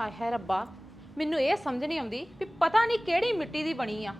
ਹਾਏ ਹਾਏ ਰੱਬਾ ਮੈਨੂੰ ਇਹ ਸਮਝ ਨਹੀਂ ਆਉਂਦੀ ਵੀ ਪਤਾ ਨਹੀਂ ਕਿਹੜੀ ਮਿੱਟੀ ਦੀ ਬਣੀ ਆ।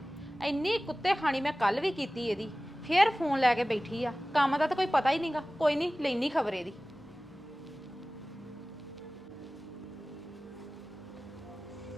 ਇੰਨੀ ਕੁੱਤੇ ਖਾਣੀ ਮੈਂ ਕੱਲ ਵੀ ਕੀਤੀ ਇਹਦੀ ਫੇਰ ਫੋਨ ਲੈ ਕੇ ਬੈਠੀ ਆ। ਕੰਮ ਦਾ ਤਾਂ ਕੋਈ ਪਤਾ ਹੀ ਨਹੀਂਗਾ ਕੋਈ ਨਹੀਂ ਲੈਣੀ ਖਬਰ ਇਹਦੀ।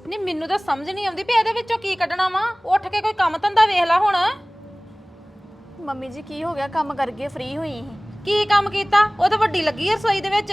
ਨਹੀਂ ਮੈਨੂੰ ਤਾਂ ਸਮਝ ਨਹੀਂ ਆਉਂਦੀ ਵੀ ਇਹਦੇ ਵਿੱਚੋਂ ਕੀ ਕੱਢਣਾ ਵਾ? ਉੱਠ ਕੇ ਕੋਈ ਕੰਮ ਧੰਦਾ ਵੇਖ ਲੈ ਹੁਣ। ਮੰਮੀ ਜੀ ਕੀ ਹੋ ਗਿਆ? ਕੰਮ ਕਰਕੇ ਫ੍ਰੀ ਹੋਈ ਸੀ। ਕੀ ਕੰਮ ਕੀਤਾ? ਉਹ ਤਾਂ ਵੱਡੀ ਲੱਗੀ ਆ ਰਸੋਈ ਦੇ ਵਿੱਚ।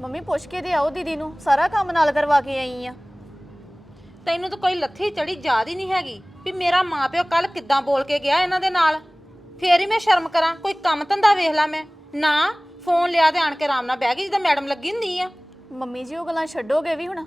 ਮੰਮੀ ਪੁੱਛ ਕੇ ਤੇ ਆਓ ਦੀਦੀ ਨੂੰ ਸਾਰਾ ਕੰਮ ਨਾਲ ਕਰਵਾ ਕੇ ਆਈ ਆ। ਤੈਨੂੰ ਤਾਂ ਕੋਈ ਲੱਥੀ ਚੜੀ ਯਾਦ ਹੀ ਨਹੀਂ ਹੈਗੀ ਵੀ ਮੇਰਾ ਮਾਪਿਓ ਕੱਲ ਕਿੱਦਾਂ ਬੋਲ ਕੇ ਗਿਆ ਇਹਨਾਂ ਦੇ ਨਾਲ। ਫੇਰ ਹੀ ਮੈਂ ਸ਼ਰਮ ਕਰਾਂ ਕੋਈ ਕੰਮ ਧੰਦਾ ਵੇਖ ਲਾ ਮੈਂ। ਨਾ ਫੋਨ ਲਿਆ ਤੇ ਆਣ ਕੇ ਆਰਾਮ ਨਾਲ ਬਹਿ ਗਈ ਜਿੱਦਾਂ ਮੈਡਮ ਲੱਗੀ ਹੁੰਦੀ ਆ। ਮੰਮੀ ਜੀ ਉਹ ਗੱਲਾਂ ਛੱਡੋਗੇ ਵੀ ਹੁਣ?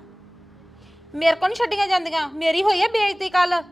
ਮੇਰੇ ਕੋਲ ਨਹੀਂ ਛੱਡੀਆਂ ਜਾਂਦੀਆਂ ਮੇਰੀ ਹੋਈ ਆ ਬੇਇੱਜ਼ਤੀ ਕੱਲ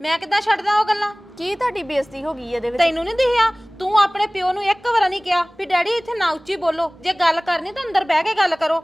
ਮੈਂ ਕਿੱਦਾਂ ਛੱਡਦਾ ਉਹ ਗੱਲਾਂ? ਕੀ ਤੁਹਾਡੀ ਬੇਇੱਜ਼ਤੀ ਹੋ ਗਈ ਇਹਦੇ ਵਿੱਚ? ਤੈਨੂੰ ਨਹੀਂ ਦਿਖਿਆ? ਤੂੰ ਆਪਣੇ ਪਿਓ ਨੂੰ ਇੱਕ ਵਾਰ ਨਹੀਂ ਕਿਹਾ ਵੀ ਡੈਡੀ ਇੱਥੇ ਨਾ ਉੱਚੀ ਬੋਲੋ। ਜੇ ਗੱਲ ਕਰਨੀ ਤਾਂ ਅੰਦਰ ਬਹਿ ਕੇ ਗੱਲ ਕਰੋ।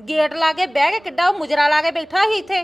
ਗੇਟ ਲਾ ਕੇ ਬਹਿ ਕੇ ਕਿੱਡਾ ਉਹ ਮੁਜਰਾ ਲਾ ਕੇ ਬੈਠਾ ਸੀ ਇੱਥੇ।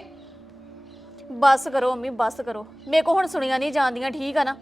ਬਸ ਕਰੋ ਮੰਮੀ ਬਸ ਕਰੋ। ਮੇਰੇ ਕੋ ਹੁਣ ਸੁਣੀਆਂ ਨਹੀਂ ਜਾਂਦੀਆਂ ਠੀਕ ਆ ਨਾ?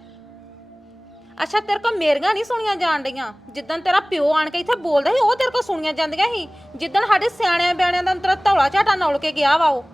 ਅੱਛਾ ਤੇਰੇ ਕੋ ਮੇਰੀਆਂ ਨਹੀਂ ਸੁਣੀਆਂ ਜਾਣ ਜਿੱਦਣ ਤੇਰਾ ਪਿਓ ਆਣ ਕੇ ਇੱਥੇ ਬੋਲਦਾ ਸੀ ਉਹ ਤੇਰੇ ਕੋ ਸੁਣੀਆਂ ਜਾਂਦੀਆਂ ਸੀ। ਜਿੱਦਣ ਸਾਡੇ ਸਿਆਣਿਆਂ ਬਿਆਣਿਆਂ ਦਾ ਤੇਰਾ ਧੌਲਾ ਝਾਟਾ ਨੌਲ ਕੇ ਗਿਆ ਵਾ ਉਹ।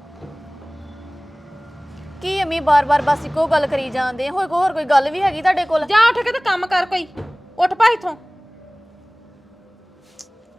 ਕੀ ਅਮੀ ਬਾਰ-ਬਾਰ ਬਸ ਇੱਕੋ ਗੱਲ ਕਰੀ ਜਾਂਦੇ? ਹੋਰ ਕੋਈ ਹੋਰ ਕੋਈ ਗੱਲ ਵੀ ਹੈਗੀ ਤੁਹਾਡੇ ਕੋਲ? ਜਾ ਉੱਠ ਕੇ ਤੇ ਕੰਮ ਕਰ ਕੋਈ। ਉੱਠ ਪਾ ਇਥੋਂ।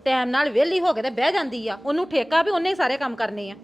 ਟਾਈਮ ਨਾਲ ਵਿਹਲੀ ਹੋ ਕੇ ਤੇ ਬਹਿ ਜਾਂਦੀ ਆ। ਉਹਨੂੰ ਠੇਕਾ ਵੀ ਉਹਨੇ ਹੀ ਸਾਰੇ ਕੰਮ ਕਰਨੇ ਆ।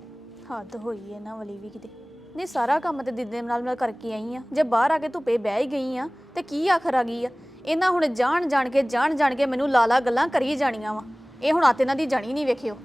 ਹੱਦ ਹੋਈ ਹੈ ਇਹਨਾਂ ਵਾਲੀ ਵੀ ਕਿਤੇ। ਨਹੀਂ ਸਾਰਾ ਕੰਮ ਤੇ ਦੀਦੀ ਨਾਲ ਮੈਂ ਕਰਕੇ ਆਈ ਆ। ਜੇ ਬਾਹਰ ਆ ਕੇ ਧੁੱਪੇ ਬਹਿ ਹੀ ਗਈ ਆ ਤੇ ਕੀ ਆਖਰ ਆ ਗਈ ਆ? ਇਹਨਾਂ ਹੁਣ ਜਾਣ ਜਾਣ ਕੇ ਜਾਣ ਜਾਣ ਕੇ ਮੈਨੂੰ ਲਾਲਾ ਗੱਲਾਂ ਕਰੀ ਜਾਣੀਆਂ ਵਾ। ਇਹ ਹੁਣ ਆਤੇ ਇਹਨਾਂ ਦੀ ਜਾਣੀ ਨਹੀਂ ਵੇਖਿਓ।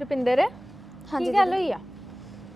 ਰੁਪਿੰਦਰ? ਹਾਂਜੀ ਕੀ ਗੱਲ ਹੋਈ ਆ?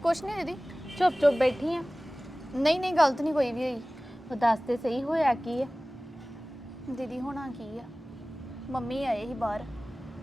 ਕੁਛ ਨਹੀਂ ਦੀਦੀ। ਚੁੱਪ ਚੁੱਪ ਬੈਠੀ ਆ? ਨਹੀਂ ਨਹੀਂ ਗਲਤ ਨਹੀਂ ਕੋਈ ਵੀ ਹੋਈ। ਉਹ ਦੱਸ ਤੇ ਸਹੀ ਹੋਇਆ ਕੀ ਆ? ਦੀਦੀ ਹੋਣਾ ਕੀ ਆ? ਮੰਮੀ ਆਏ ਸੀ ਬਾਹਰ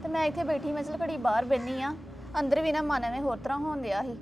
ਤੇ ਮੈਂ ਇੱਥੇ ਬੈਠੀ ਮੈਂ ਚਲ ਘੜੀ ਬਾਹਰ ਬੈਣੀ ਆ। ਅੰਦਰ ਵੀ ਨਾ ਮਨ ਐਵੇਂ ਹੋਰ ਤਰ੍ਹਾਂ ਹੋਣ ਦਿਆ ਸੀ।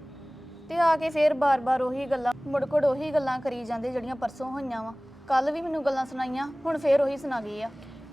ਤੇ ਆ ਕੇ ਫੇਰ ਬਾਰ-ਬਾਰ ਉਹੀ ਗੱਲਾਂ ਮੁੜਕੜ ਉਹੀ ਗੱਲਾਂ ਕਰੀ ਜਾਂਦੇ ਜਿਹੜੀਆਂ ਪਰਸੋਂ ਹੋਈਆਂ ਵਾ। ਕੱਲ ਵੀ ਮੈਨੂੰ ਗੱਲਾਂ ਸੁਣਾਈਆਂ ਹੁਣ ਫੇਰ ਉਹੀ ਸੁਣਾ ਗਏ ਆ।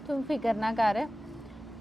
ਤੂੰ ਫਿਕਰ ਨਾ ਕਰ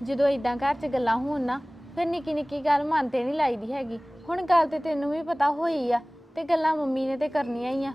ਜਦੋਂ ਇਦਾਂ ਘਰ 'ਚ ਗੱਲਾਂ ਹੋਣ ਨਾ ਫਿਰ ਨਿੱਕੀ ਨਿੱਕੀ ਗੱਲ ਮਨ ਤੇ ਨਹੀਂ ਲਾਈਦੀ ਹੈਗੀ। ਹੁਣ ਗੱਲ ਤੇ ਤੈਨੂੰ ਵੀ ਪਤਾ ਹੋਈ ਆ ਤੇ ਗੱਲਾਂ ਮੰਮੀ ਨੇ ਤੇ ਕਰਨੀਆਂ ਹੀ ਆ।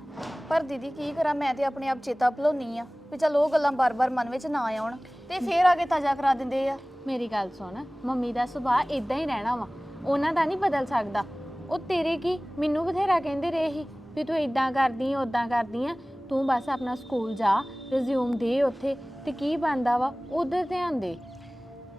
ਪਰ ਦੀਦੀ ਕੀ ਕਰਾਂ ਮੈਂ ਤੇ ਆਪਣੇ ਆਪ ਚੇਤਾ ਭੁਲਾਉਣੀ ਆ ਵੀ ਚਲ ਉਹ ਗੱਲਾਂ ਬਾਰ-ਬਾਰ ਮਨ ਵਿੱਚ ਨਾ ਆਉਣ ਤੇ ਫੇਰ ਆ ਕੇ ਤਾਜ਼ਾ ਕਰਾ ਦਿੰਦੇ ਆ। ਮੇਰੀ ਗੱਲ ਸੁਣ ਮੰਮੀ ਦਾ ਸੁਭਾਅ ਇਦਾਂ ਹੀ ਰਹਿਣਾ ਵਾ ਉਹਨਾਂ ਦਾ ਨਹੀਂ ਬਦਲ ਸਕਦਾ। ਉਹ ਤੇਰੇ ਕੀ ਮੈਨੂੰ ਬਥੇਰਾ ਕਹਿੰਦੇ ਰਹੇ ਸੀ ਵੀ ਤੂੰ ਇਦਾਂ ਕਰਦੀ ਆ ਉਦਾਂ ਕਰਦੀ ਆ ਤੂੰ ਬਸ ਆਪਣਾ ਸਕੂਲ ਜਾ ਰਿਜ਼ਿਊਮ ਦੇ ਉੱਥੇ ਤੇ ਕੀ ਬੰਦਾ ਵਾ ਉਧਰ ਧਿਆਨ ਦੇ।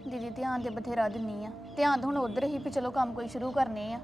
ਦੀਦੀ ਧਿਆਨ ਤੇ ਬਥੇਰਾ ਦਿੰਨੀ ਆ। ਧਿਆਨ ਤਾਂ ਹੁਣ ਉਧਰ ਹੀ ਵੀ ਚਲੋ ਕੰਮ ਕੋਈ ਸ਼ੁਰੂ ਕਰਨੇ ਆ।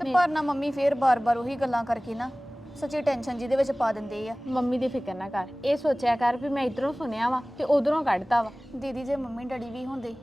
ਤੇ ਪਰ ਨਾ ਮੰਮੀ ਫੇਰ ਬਾਰ-ਬਾਰ ਉਹੀ ਗੱਲਾਂ ਕਰਕੇ ਨਾ ਸੱਚੀ ਟੈਨਸ਼ਨ ਜਿਹਦੇ ਵਿੱਚ ਪਾ ਦਿੰਦੇ ਆ। ਮੰਮੀ ਦੀ ਫਿਕਰ ਨਾ ਕਰ। ਇਹ ਸੋਚਿਆ ਕਰ ਵੀ ਮੈਂ ਇਧਰੋਂ ਸੁਣਿਆ ਵਾ ਤੇ ਉਧਰੋਂ ਕੱਢਤਾ ਵਾ। ਦੀਦੀ ਜੇ ਮੰਮੀ ਡੈਡੀ ਵੀ ਹੁੰਦੇ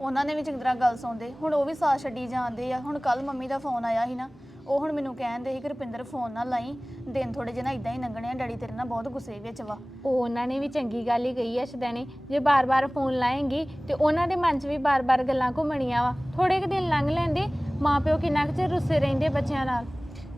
ਉਹਨਾਂ ਨੇ ਵੀ ਚੰਗੀ ਤਰ੍ਹਾਂ ਗੱਲ ਸੁਣਦੇ ਹੁਣ ਉਹ ਵੀ ਸਾਥ ਛੱਡੀ ਜਾਂਦੇ ਆ। ਹੁਣ ਕੱਲ ਮੰਮੀ ਦਾ ਫੋਨ ਆਇਆ ਸੀ ਨਾ ਉਹ ਹੁਣ ਮੈਨੂੰ ਕਹਿੰਦੇ ਸੀ ਕਿ ਰੁਪਿੰਦਰ ਫੋਨ ਨਾ ਲਾਈ ਦਿਨ ਥੋੜੇ ਜਿਹੇ ਨਾ ਇਦਾਂ ਹੀ ਲੰਘਣੇ ਆ ਡੈਡੀ ਤੇਰੇ ਨਾਲ ਬਹੁਤ ਗੁੱਸੇ ਵਿੱਚ ਵਾ। ਉਹ ਉਹਨਾਂ ਨੇ ਵੀ ਚੰਗੀ ਗੱਲ ਹੀ ਕਹੀ ਐ ਸ਼ਦੈਣੇ ਜੇ ਬਾਰ-ਬਾਰ ਫੋਨ ਲਾਏਂਗੀ ਤੇ ਉਹਨਾਂ ਦੇ ਮਨ 'ਚ ਵੀ ਬਾਰ-ਬਾਰ ਗੱਲਾਂ ਘੁੰਮਣੀਆਂ ਵਾ। ਥੋੜੇ ਕੁ ਦਿਨ ਲੰਘ ਲੈਂਦੇ ਮਾਪਿਓ ਕਿੰਨਾ ਕੁ ਚਿਰ ਰੁੱਸੇ ਰਹਿੰਦੇ ਬੱਚਿਆਂ ਨਾਲ?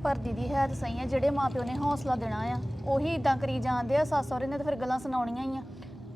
ਪਰ ਦੀਦੀ ਹੈ ਤਾਂ ਸਹੀ ਆ ਜਿਹੜੇ ਮਾਪਿਓ ਨੇ ਹੌਸਲਾ ਦੇਣਾ ਆ ਉਹੀ ਇਦਾਂ ਕਰੀ ਜਾਂਦੇ ਆ ਸੱਸ ਸਹੁਰੇ ਨੇ ਤਾਂ ਫਿਰ ਗੱਲਾਂ ਸੁਣਾਉਣੀਆਂ ਹੀ ਆ।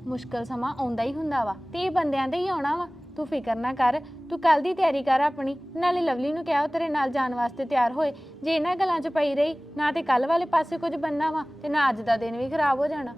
ਮੁਸ਼ਕਲ ਸਮਾਂ ਆਉਂਦਾ ਹੀ ਹੁੰਦਾ ਵਾ ਤੇ ਇਹ ਬੰਦਿਆਂ ਦੇ ਹੀ ਆਉਣਾ ਵਾ। ਤੂੰ ਫਿਕਰ ਨਾ ਕਰ ਤੂੰ ਕੱਲ ਦੀ ਤਿਆਰੀ ਕਰ ਆਪਣੀ ਨਾਲੇ ਲਵਲੀ ਨੂੰ ਕਿਹਾ ਉਹ ਤੇਰੇ ਨਾਲ ਜਾਣ ਵਾਸਤੇ ਤਿਆਰ ਹੋਏ। ਜੇ ਇਹਨਾਂ ਗੱਲਾਂ 'ਚ ਪਈ ਰਹੀ ਨਾ ਤੇ ਕੱਲ ਵਾਲੇ ਪਾਸੇ ਕੁਝ ਬੰਨਾ ਵਾ ਤੇ ਨਾ ਅੱਜ ਦਾ ਦਿਨ ਵੀ ਖਰਾਬ ਹੋ ਜਾਣਾ।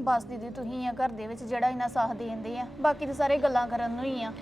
ਬਸ ਦੀਦੀ ਤੁਸੀਂ ਆ ਘਰ ਦੇ ਵਿੱਚ ਜਿਹੜਾ ਇੰਨਾ ਸਾਥ ਦੇਂਦੇ ਆ ਬਾਕੀ ਤਾਂ ਸਾਰੇ ਗੱਲਾਂ ਕਰਨ ਨੂੰ ਹੀ ਆ।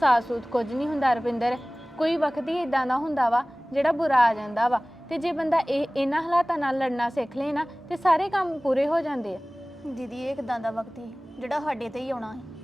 ਸਾਸੂਤ ਕੁਝ ਨਹੀਂ ਹੁੰਦਾ ਰੁਪਿੰਦਰ ਕੋਈ ਵਕਤ ਹੀ ਇਦਾਂ ਦਾ ਹੁੰਦਾ ਵਾ ਜਿਹੜਾ ਬੁਰਾ ਆ ਜਾਂਦਾ ਵਾ। ਤੇ ਜੇ ਬੰਦਾ ਇਹ ਇਹਨਾਂ ਹਾਲਾਤਾਂ ਨਾਲ ਲੜਨਾ ਸਿੱਖ ਲੇ ਨਾ ਤੇ ਸਾਰੇ ਕੰਮ ਪੂਰੇ ਹੋ ਜਾਂਦੇ ਆ। ਦੀਦੀ ਇਹ ਕਿਦਾਂ ਦਾ ਵਕਤ ਸੀ ਜਿਹੜਾ ਸਾਡੇ ਤੇ ਹੀ ਆਉਣਾ ਸੀ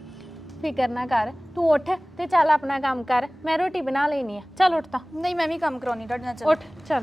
ਫਿਕਰ ਨਾ ਕਰ ਤੂੰ ਉੱਠ ਤੇ ਚੱਲ ਆਪਣਾ ਕੰਮ ਕਰ ਮੈਂ ਰੋਟੀ ਬਣਾ ਲੈਣੀ ਆ। ਚੱਲ ਉੱਠ ਤਾਂ। ਨਹੀਂ ਮੈਂ ਵੀ ਕੰਮ ਕਰਾਉਣੀ ਤੁਹਾਡੇ ਨਾਲ ਚੱਲ। ਉੱਠ ਚੱਲ।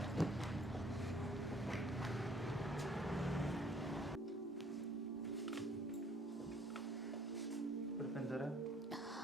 ਰੁਪਿੰਦਰ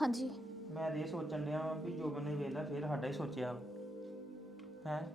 ਹਾਂਜੀ। ਮੈਂ ਤਾਂ ਇਹ ਸੋਚਣ ਡਿਆ ਵਾਂ ਵੀ ਜੋਬਨ ਨੇ ਵੇਲਾ ਫੇਰ ਸਾਡਾ ਹੀ ਸੋਚਿਆ। ਹੈ?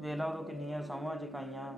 ਵੇਲਾ ਉਦੋਂ ਕਿੰਨੀਆਂ ਸਮਾਂ ਚਕਾਈਆਂ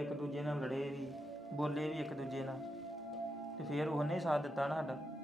ਇੱਕ ਦੂਜੇ ਨਾਲ ਲੜੇ ਵੀ ਬੋਲੇ ਵੀ ਇੱਕ ਦੂਜੇ ਨਾਲ। ਤੇ ਫੇਰ ਉਹਨੇ ਸਾਥ ਦਿੱਤਾ ਨਾ ਸਾਡਾ।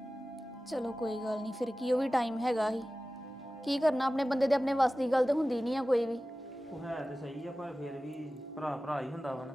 ਚਲੋ ਕੋਈ ਗੱਲ ਨਹੀਂ ਫਿਰ ਕੀ ਉਹ ਵੀ ਟਾਈਮ ਹੈਗਾ ਹੀ ਕੀ ਕਰਨਾ ਆਪਣੇ ਬੰਦੇ ਦੇ ਆਪਣੇ ਵੱਸ ਦੀ ਗੱਲ ਤੇ ਹੁੰਦੀ ਨਹੀਂ ਆ ਕੋਈ ਵੀ। ਉਹ ਹੈ ਤੇ ਸਹੀ ਆ ਪਰ ਫੇਰ ਵੀ ਭਰਾ ਭਰਾ ਹੀ ਹੁੰਦਾ ਵਾ ਨਾ।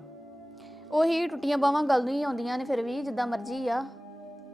ਉਹੀ ਟੁੱਟੀਆਂ ਬਾਵਾਂ ਗੱਲ ਨੂੰ ਹੀ ਆਉਂਦੀਆਂ ਨੇ ਫਿਰ ਵੀ ਜਿੱਦਾਂ ਮਰਜ਼ੀ ਆ।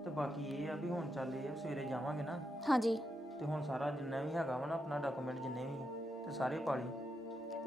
ਤੇ ਬਾਕੀ ਇਹ ਆ ਵੀ ਹੁਣ ਚੱਲ ਇਹ ਆ ਸਵੇਰੇ ਜਾਵਾਂਗੇ ਨਾ। ਹਾਂਜੀ। ਤੇ ਹੁਣ ਸਾਰਾ ਜਿੰਨਾ ਵੀ ਹੈਗਾ ਵਾ ਨਾ ਆਪਣਾ ਡਾਕੂਮੈਂਟ ਜਿੰਨੇ ਵੀ ਆ ਤੇ ਸਾਰੇ ਪਾਲੀ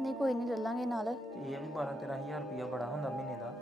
ਨਹੀਂ ਕੋਈ ਨਹੀਂ ਲੱਲਾਂਗੇ ਨਾਲ। ਤੇ ਇਹ ਆ ਵੀ 12 13000 ਰੁਪਇਆ ਬੜਾ ਹੁੰਦਾ ਮਹੀਨੇ ਦਾ।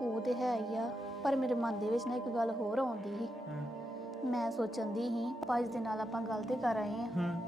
ਉਹ ਤੇ ਹੈ ਹੀ ਆ ਪਰ ਮੇਰੇ ਮਨ ਦੇ ਵਿੱਚ ਨਾ ਇੱਕ ਗੱਲ ਹੋਰ ਆਉਂਦੀ ਸੀ। ਹੂੰ। ਮੈਂ ਸੋਚਣ ਦੀ ਸੀ ਭਾਜ ਦੇ ਨਾਲ ਆਪਾਂ ਗੱਲ ਤੇ ਕਰ ਆਏ ਆ ਹੂੰ।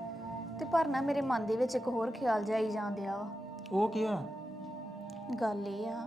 ਤੇ ਪਰ ਨਾ ਮੇਰੇ ਮਨ ਦੇ ਵਿੱਚ ਇੱਕ ਹੋਰ ਖਿਆਲ ਜਾਈ ਜਾਂਦਿਆ ਵਾ। ਉਹ ਕੀ ਆ? ਗੱਲ ਇਹ ਆ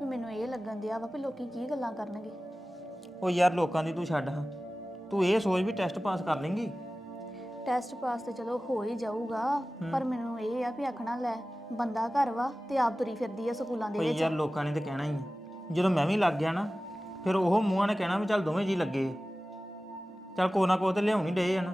ਵੀ ਮੈਨੂੰ ਇਹ ਲੱਗਣ ਦਿਆ ਵਾ ਵੀ ਲੋਕੀ ਕੀ ਗੱਲਾਂ ਕਰਨਗੇ। ਉਹ ਯਾਰ ਲੋਕਾਂ ਦੀ ਤੂੰ ਛੱਡ ਹਾਂ। ਤੂੰ ਇਹ ਸੋਚ ਵੀ ਟੈਸਟ ਪਾਸ ਕਰ ਲੇਂਗੀ? ਟੈਸਟ ਪਾਸ ਤੇ ਚਲੋ ਹੋ ਹੀ ਜਾਊਗਾ ਪਰ ਮੈਨੂੰ ਇਹ ਆ ਵੀ ਆਖਣਾ ਲੈ ਬੰਦਾ ਘਰ ਵਾ ਤੇ ਆਪ ਤੁਰੀ ਫਿਰਦੀ ਆ ਸਕੂਲਾਂ ਦੇ ਵਿੱਚ। ਯਾਰ ਲੋਕਾਂ ਨੇ ਤਾਂ ਕਹਿਣਾ ਹੀ ਆ। ਜਦੋਂ ਮੈਂ ਵੀ ਲੱਗ ਗਿਆ ਨਾ ਫਿਰ ਉਹ ਮੂੰਹਾਂ ਨੇ ਕਹਿਣਾ ਵੀ ਚੱਲ ਦੋਵੇਂ ਜੀ ਲੱਗੇ। ਆ। ਚੱਲ ਕੋ ਨਾ ਕੋ ਤੇ ਲਿਆਉਣੀ ਡੇ ਆ ਨਾ।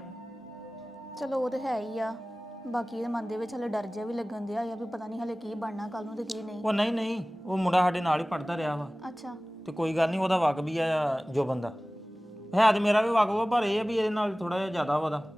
ਚਲੋ ਉਹ ਤੇ ਹੈ ਹੀ ਆ। ਬਾਕੀ ਇਹਦੇ ਮਨ ਦੇ ਵਿੱਚ ਹਲੇ ਡਰ ਜਿਹਾ ਵੀ ਲੱਗਣ ਦਿਆ ਆ ਵੀ ਪਤਾ ਨਹੀਂ ਹਲੇ ਕੀ ਬਣਨਾ ਕੱਲ ਨੂੰ ਤੇ ਕੀ ਨਹੀਂ। ਉਹ ਨਹੀਂ ਨਹੀਂ ਉਹ ਮੁੰਡਾ ਸਾਡੇ ਨਾਲ ਹੀ ਪੜਦਾ ਰਿਹਾ ਵਾ। ਅੱਛਾ। ਤੇ ਕੋਈ ਗੱਲ ਨਹੀਂ ਉਹਦਾ ਵਕ ਵੀ ਆ ਜੋ ਬੰਦਾ। ਹੈ ਤੇ ਮੇਰਾ ਵੀ ਵਕ ਵਾ ਪਰ ਇਹ ਆ ਵੀ ਇਹਦੇ ਨਾਲ ਥੋੜਾ ਜਿਹਾ ਜ਼ਿਆਦਾ ਵਾ ਉਹਦਾ।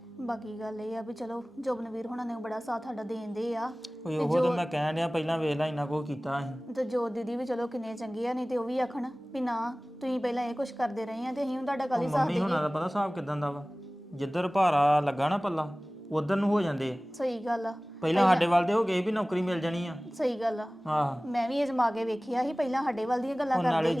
ਬਾਕੀ ਗੱਲ ਇਹ ਆ ਵੀ ਚਲੋ ਜੋਬਨਵੀਰ ਹੋਣਾ ਨੇ ਬੜਾ ਸਾਥ ਸਾਡਾ ਦੇਂਦੇ ਆ। ਕੋਈ ਉਹ ਤਾਂ ਮੈਂ ਕਹਿਣ ਡਿਆ ਪਹਿਲਾਂ ਵੇਖ ਲੈ ਇੰਨਾ ਕੁਛ ਕੀਤਾ ਅਸੀਂ। ਤੇ ਜੋ ਦੀਦੀ ਵੀ ਚਲੋ ਕਿੰਨੇ ਚੰਗੇ ਆ ਨਹੀਂ ਤੇ ਉਹ ਵੀ ਆਖਣ ਵੀ ਨਾ ਤੁਸੀਂ ਪਹਿਲਾਂ ਇਹ ਕੁਝ ਕਰਦੇ ਰਹੇ ਆ ਤੇ ਅਸੀਂ ਹੁਣ ਤੁਹਾਡਾ ਕੱਲ ਸਾਥ ਮੰਮੀ ਹੁਣਾਂ ਦਾ ਪਤਾ ਹਿਸਾਬ ਕਿਦਾਂ ਦਾ ਵਾ? ਜਿੱਧਰ ਭਾਰਾ ਲੱਗਾ ਨਾ ਪੱਲਾ ਉਧਰ ਨੂੰ ਹੋ ਜਾਂਦੇ ਆ। ਸਹੀ ਗੱਲ ਆ। ਪਹਿਲਾਂ ਸਾਡੇ ਵੱਲ ਦੇ ਹੋ ਗਏ ਵੀ ਨੌਕਰੀ ਮਿਲ ਜਾਣੀ ਆ। ਸਹੀ ਗੱਲ ਆ। ਆਹ। ਮੈਂ ਵੀ ਅਜਮਾ ਕੇ ਵੇਖਿਆ ਸੀ ਪਹਿਲਾਂ ਸਾਡੇ ਵੱਲ ਦੀਆਂ ਗੱਲਾਂ ਉਹ ਨਾਲੇ ਕਰਦੇ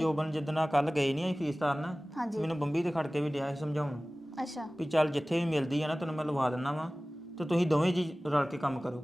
ਜੋਬਨ ਜਿੱਦਣਾ ਕੱਲ ਗਏ ਨਹੀਂ ਅਸੀਂ ਫੀਸ ਤਾਰਨ ਹਾਂਜੀ। ਮੈਨੂੰ ਬੰਬੀ ਤੇ ਖੜ ਕੇ ਵੀ ਡਿਆ ਸੀ ਸਮਝਾਉਣ। ਅੱਛਾ। ਵੀ ਚੱਲ ਜਿੱਥੇ ਵੀ ਮਿਲਦੀ ਆ ਨਾ ਤੈਨੂੰ ਮੈਂ ਲਵਾ ਦਿੰਦਾ ਵਾਂ ਤੇ ਤੁਸੀਂ ਦੋਵੇਂ ਜੀ ਰਲ ਕੇ ਕੰਮ ਕਰੋ।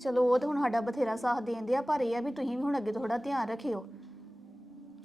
ਚਲੋ ਉਹ ਤਾਂ ਹੁਣ ਸਾਡਾ ਬਥੇਰਾ ਸਾਥ ਦੇਂਦੇ ਆ ਪਰ ਇਹ ਆ ਵੀ ਤੁਸੀਂ ਵੀ ਹੁਣ ਅੱਗੇ ਥੋੜਾ ਧਿਆਨ ਰੱਖਿਓ।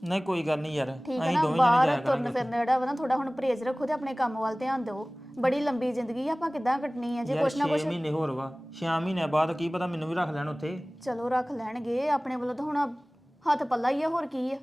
ਨਹੀਂ ਕੋਈ ਗੱਲ ਨਹੀਂ ਯਾਰ ਠੀਕ ਹੈ ਅਸੀਂ ਨਾ ਦੋਵੇਂ ਜਣੇ ਬਾਹਰ ਜਾਇਆ ਤੁਰਨ ਕਰਾਂਗੇ ਫਿਰਨ ਜਿਹੜਾ ਵਾ ਨਾ ਥੋੜਾ ਹੁਣ ਪਰਹੇਜ਼ ਰੱਖੋ ਤੇ ਆਪਣੇ ਕੰਮ ਵੱਲ ਧਿਆਨ ਦਿਓ। ਬੜੀ ਲੰਬੀ ਜ਼ਿੰਦਗੀ ਆ ਆਪਾਂ ਕਿੱਦਾਂ ਕੱਟਣੀ ਆ ਜੇ ਯਾਰ ਕੁਛ ਨਾ 6 ਕੁਛ ਮਹੀਨੇ ਹੋਰ ਵਾ 6 ਮਹੀਨਿਆਂ ਬਾਅਦ ਕੀ ਪਤਾ ਮੈਨੂੰ ਵੀ ਰੱਖ ਲੈਣ ਉੱਥੇ। ਚਲੋ ਰੱਖ ਲੈਣਗੇ ਆਪਣੇ ਵੱਲੋਂ ਤਾਂ ਹੁਣ ਹੱਥ ਪੱਲਾ ਹੀ ਆ ਹੋਰ ਕੀ ਆ।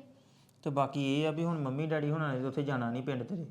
ਤੇ ਬਾਕੀ ਇਹ ਆ ਵੀ ਹੁਣ ਮੰਮੀ ਡੈਡੀ ਹੁਣਾਂ ਨੇ ਤਾਂ ਉੱਥੇ ਜਾਣਾ ਨਹੀਂ ਪਿੰਡ ਤੇਰੇ।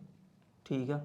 ਠੀਕ ਆ?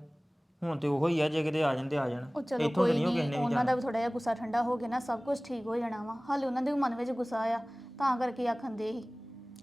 ਹੁਣ ਤੇ ਉਹੋ ਹੀ ਆ ਜੇ ਕਿਤੇ ਆ ਤੇ ਆ ਜਾਣ। ਉਹ ਚਲੋ ਇੱਥੋਂ ਤਾਂ ਕੋਈ ਨਹੀਂ ਉਹ ਕਿਸੇ ਨੇ ਨਹੀਂ ਵੀ ਉਹਨਾਂ ਦਾ ਵੀ ਥੋੜਾ ਜਿਹਾ ਗੁੱਸਾ ਠੰਡਾ ਹੋ ਗਿਆ ਨਾ ਸਭ ਕੁਝ ਠੀਕ ਹੋ ਜਾਣਾ ਵਾ। ਹਾਲੇ ਉਹਨਾਂ ਦੇ ਵੀ ਮਨ ਵਿੱਚ ਗੁੱਸਾ ਆ ਤਾਂ ਕਰਕੇ ਆਖਣ ਦੇ ਹੀ।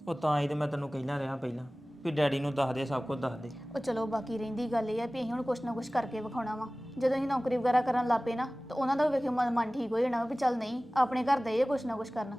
ਉਹ ਤਾਂ ਹੀ ਤੇ ਮੈਂ ਤੈਨੂੰ ਕਹਿਣਾ ਰਿਹਾ ਪਹਿਲਾਂ ਵੀ ਡੈਡੀ ਨੂੰ ਦੱਸ ਦੇ ਸਭ ਕੁਝ ਦੱਸ ਦੇ। ਉਹ ਚਲੋ ਬਾਕੀ ਰਹਿੰਦੀ ਗੱਲ ਇਹ ਆ ਵੀ ਅਸੀਂ ਹੁਣ ਕੁਛ ਨਾ ਕੁਛ ਕਰਕੇ ਵਿਖਾਉਣਾ ਵਾ। ਜਦੋਂ ਅਸੀਂ ਨੌਕਰੀ ਵਗੈਰਾ ਕਰਨ ਲੱਪੇ ਨਾ ਤਾਂ ਉਹਨਾਂ ਦਾ ਵੀ ਵੇਖਿਓ ਮਨ ਮਨ ਠੀਕ ਹੋ ਜਾਣਾ ਵੀ ਚੱਲ ਨਹੀਂ ਆਪਣੇ ਘਰ ਦਾ ਇਹ ਕੁਛ ਨਾ ਕੁਛ ਕਰਨਾ।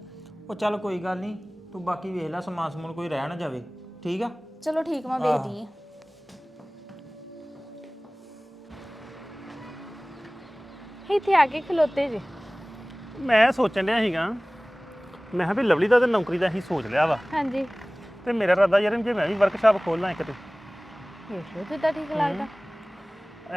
ਉਹ ਚੱਲ ਕੋਈ ਗੱਲ ਨਹੀਂ ਤੂੰ ਬਾਕੀ ਵੇਖ ਲੈ ਸਮਾਨ ਸਮੂਨ ਕੋਈ ਰਹਿ ਨਾ ਜਾਵੇ ਠੀਕ ਆ? ਚਲੋ ਠੀਕ ਮੈਂ ਵੇਖਦੀ ਆ। ਇੱਥੇ ਆ ਕੇ ਖਲੋਤੇ ਜੇ। ਮੈਂ ਸੋਚਣ ਡਿਆ ਸੀਗਾ ਮੈਂ ਕਿਹਾ ਵੀ ਲਵਲੀ ਦਾ ਤੇ ਨੌਕਰੀ ਦਾ ਹੀ ਸੋਚ ਲਿਆ ਵਾ। ਹਾਂਜੀ। ਤੇ ਮੇਰਾ ਇਰਾਦਾ ਯਾਰ ਜੇ ਮੈਂ ਵੀ ਵਰਕਸ਼ਾਪ ਖੋਲਣਾ ਇੱਕ ਤੇ। ਵੇਖ ਲਓ ਜਿੱਦਾਂ ਠੀਕ ਲੱਗਦਾ।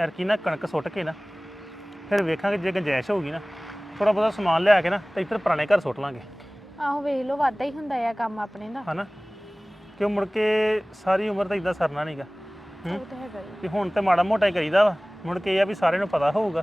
ਐਰਕੀ ਨਾ ਕਣਕ ਸੁੱਟ ਕੇ ਨਾ ਫਿਰ ਵੇਖਾਂਗੇ ਜੇ ਗੰਜਾਇਸ਼ ਹੋਊਗੀ ਨਾ ਥੋੜਾ ਬਹੁਤਾ ਸਮਾਨ ਲਿਆ ਕੇ ਨਾ ਤੇ ਇੱਧਰ ਪੁਰਾਣੇ ਘਰ ਸੁੱਟ ਲਾਂਗੇ। ਆਹੋ ਵੇਖ ਲਓ ਵਾਧਾ ਹੀ ਹੁੰਦਾ ਆ ਕੰਮ ਆਪਣੇ ਦਾ। ਹਨਾ? ਕਿਉਂ ਮੁੜ ਕੇ ਸਾਰੀ ਉਮਰ ਤਾਂ ਇਦਾਂ ਸਰਨਾ ਨਹੀਂਗਾ ਉਹ ਤਾਂ ਹੈਗਾ ਹੀ। ਵੀ ਹੁਣ ਤੇ ਮਾੜਾ ਮੋਟਾ ਹੀ ਕਰੀਦਾ ਵਾ ਮੁੜ ਕੇ ਇਹ ਆ ਵੀ ਸਾਰਿਆਂ ਨੂੰ ਪਤਾ ਹੋਊਗਾ।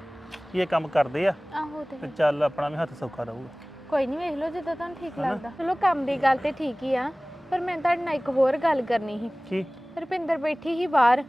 ਕਿ ਇਹ ਕੰਮ ਕਰਦੇ ਆ? ਆਹੋ ਤੇ ਤੇ ਚੱਲ ਆਪਣਾ ਵੀ ਹੱਥ ਸੌਖਾ ਰਹੂਗਾ। ਕੋਈ ਨਹੀਂ ਵੇਖ ਲਓ ਜਿੱਦਾਂ ਤੁਹਾਨੂੰ ਠੀਕ ਲੱਗਦਾ। ਚਲੋ ਕੰਮ ਦੀ ਗੱਲ ਤੇ ਠੀਕ ਹੀ ਆ ਪਰ ਮੈਂ ਤੁਹਾਡੇ ਨਾਲ ਇੱਕ ਹੋਰ ਗੱਲ ਕਰਨੀ ਸੀ। ਕੀ? ਰੁਪਿੰਦਰ ਬੈਠੀ ਸੀ ਬਾਹਰ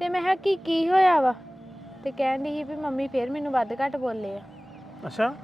ਤੇ ਮੈਂ ਕਿਹਾ ਕੀ ਕੀ ਹੋਇਆ ਵਾ? ਤੇ ਕਹਿੰਦੀ ਸੀ ਵੀ ਮੰਮੀ ਫੇਰ ਮੈਨੂੰ ਵੱਧ ਘੱਟ ਬੋਲੇ ਆ। ਅੱਛਾ।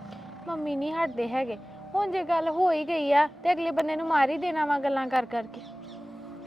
ਮੰਮੀ ਨਹੀਂ ਹਟਦੇ ਹੈਗੇ। ਹੁਣ ਜੇ ਗੱਲ ਹੋ ਹੀ ਗਈ ਆ ਤੇ ਅਗਲੇ ਬੰਦੇ ਨੂੰ ਮਾਰ ਹੀ ਦੇਣਾ ਵਾ ਗੱਲਾਂ ਕਰ ਕਰਕੇ।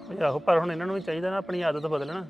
ਵੀ ਆਹੋ ਪਰ ਹੁਣ ਇਹਨਾਂ ਨੂੰ ਵੀ ਚਾਹੀਦਾ ਨਾ ਆਪਣੀ ਆਦਤ ਬਦਲਣਾ।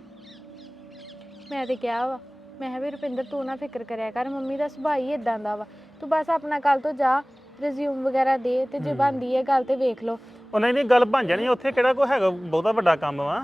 ਮੈਂ ਤੇ ਕਿਹਾ ਵਾ ਮੈਂ ਕਿਹਾ ਵੀ ਰੁਪਿੰਦਰ ਤੂੰ ਨਾ ਫਿਕਰ ਕਰਿਆ ਕਰ ਮੰਮੀ ਦਾ ਸੁਭਾਅ ਹੀ ਇਦਾਂ ਦਾ ਵਾ। ਤੂੰ ਬਸ ਆਪਣਾ ਕੱਲ ਤੋਂ ਜਾ ਰਿਜ਼ਿਊਮ ਵਗੈਰਾ ਦੇ ਤੇ ਜੇ ਬਣਦੀ ਹੈ ਗੱਲ ਤੇ ਵੇਖ ਲਓ। ਉਹ ਨਹੀਂ ਨਹੀਂ ਗੱਲ ਬਣ ਜਾਣੀ ਉੱਥੇ ਕਿਹੜਾ ਕੋਈ ਹੈਗਾ ਬਹੁਤਾ ਵੱਡਾ ਕੰਮ ਵਾ।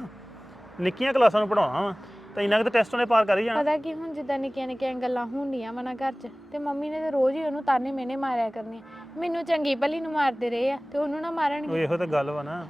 ਨਿੱਕੀਆਂ ਕਲਾਸਾਂ ਨੂੰ ਪੜਾਉਣਾ ਵਾ। ਤਾਂ ਇੰਨਾ ਕੁ ਤਾਂ ਟੈਸਟ ਉਹਨੇ ਪਾਰ ਕਰ ਹੀ ਜਾਣਾ। ਪਤਾ ਕੀ ਹੁਣ ਜਿੱਦਾਂ ਨਿੱਕੀਆਂ ਨਿੱਕੀਆਂ ਗੱਲਾਂ ਹੁੰਦੀਆਂ ਵਾ ਨਾ ਘਰ 'ਚ ਤੇ ਮੰਮੀ ਨੇ ਤੇ ਰੋਜ਼ ਹੀ ਉਹਨੂੰ ਤਾਨੇ ਮੇਨੇ ਮਾਰਿਆ ਕਰਨੇ ਮੈਨੂੰ ਚੰਗੀ ਭਲੀ ਨੂੰ ਮਾਰਦੇ ਰਹੇ ਆ ਤੇ ਉਹਨੂੰ ਨਾ ਉਹ ਮਾਰਨਗੇ ਇਹੋ ਤਾਂ ਗੱਲ ਵਾ ਨਾ।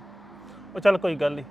ਉਹ ਚੱਲ ਕੋਈ ਗੱਲ ਨਹੀਂ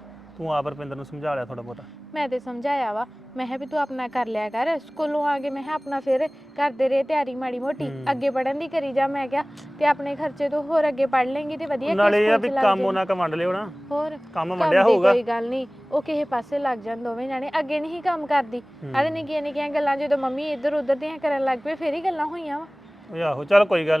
ਤੂੰ ਆਪ ਰਪਿੰਦਰ ਨੂੰ ਸਮਝਾ ਲਿਆ ਥੋੜਾ ਬਹੁਤਾ। ਮੈਂ ਤੇ ਸਮਝਾਇਆ ਵਾ। ਮੈਂ ਕਿਹਾ ਵੀ ਤੂੰ ਆਪਣਾ ਕਰ ਲਿਆ ਕਰ। ਸਕੂਲੋਂ ਆ ਕੇ ਮੈਂ ਕਿਹਾ ਆਪਣਾ ਫਿਰ ਕਰਦੇ ਰਹੇ ਤਿਆਰੀ ਮਾੜੀ ਮੋਟੀ। ਅੱਗੇ ਪੜਨ ਦੀ ਕਰੀ ਜਾ ਮੈਂ ਕਿਹਾ ਤੇ ਆਪਣੇ ਖਰਚੇ ਤੋਂ ਹੋਰ ਅੱਗੇ ਪੜ ਲੇਂਗੀ ਤੇ ਵਧੀਆ ਨਾਲੇ ਇਹ ਆ ਸਕੂਲ ਵੀ ਚ ਲੱਗ ਕੰਮ। ਉਹਨਾਂ ਕ ਵੰਡ ਲਿਓ ਨਾ। ਹੋਰ ਕੰਮ ਕੰਮ ਵੰਡਿਆ ਦੀ ਹੋਊਗਾ। ਕੋਈ ਗੱਲ ਨਹੀਂ। ਉਹ ਕਿਸੇ ਪਾਸੇ ਲੱਗ ਜਾਣ ਦੋਵੇਂ ਜਾਣੇ। ਅੱਗੇ ਨਹੀਂ ਕੰਮ ਕਰਦੀ। ਆਦੇ ਨਿੱਕੀਆਂ ਨਿੱਕੀਆਂ ਗੱਲਾਂ ਜਦੋਂ ਮੰਮੀ ਇੱਧਰ ਉੱਧਰ ਦੀਆਂ ਕਰਨ ਲੱਗ ਪਏ ਫੇਰ ਹੀ ਗੱਲਾਂ ਹੋਈਆਂ ਵਾ। ਉਹ ਆਹੋ ਚੱਲ ਕੋਈ ਗੱਲ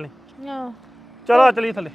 ਨਹੀਂ। ਆਹ। ਚਲੋ ਆ ਚਲੀ ਥੱਲੇ।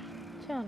ਚਲ।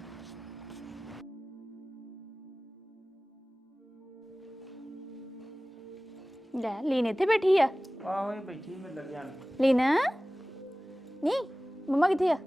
ਲੈ ਲੀਨ ਇੱਥੇ ਬੈਠੀ ਆ। ਆਹੋ ਇਹ ਬੈਠੀ ਮੈਂ ਲੱਗਿਆ ਲੀਨ ਨਹੀਂ ਮੰਮਾ ਕਿੱਥੇ ਆ?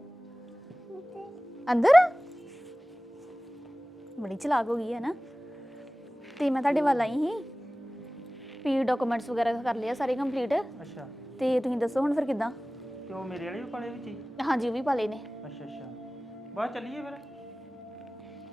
ਅੰਦਰ? ਆ ਬੜੀ ਚਲਾਕ ਹੋ ਗਈ ਹੈ ਨਾ। ਤੇ ਮੈਂ ਤੁਹਾਡੇ ਵੱਲ ਆਈ ਸੀ। ਪੀ ਡਾਕੂਮੈਂਟਸ ਵਗੈਰਾ ਕਰ ਲਿਆ ਸਾਰੇ ਕੰਪਲੀਟ ਅੱਛਾ। ਤੇ ਤੁਸੀਂ ਦੱਸੋ ਹੁਣ ਫਿਰ ਕਿੱਦਾਂ? ਤੇ ਉਹ ਮੇਰੇ ਵਾਲੇ ਵੀ ਪਾਲੇ ਵਿੱਚ ਹੀ? ਹਾਂਜੀ ਉਹ ਵੀ ਪਾਲੇ ਨੇ। ਅੱਛਾ ਅੱਛਾ। ਬਾਹਰ ਚੱਲੀਏ ਫਿਰ?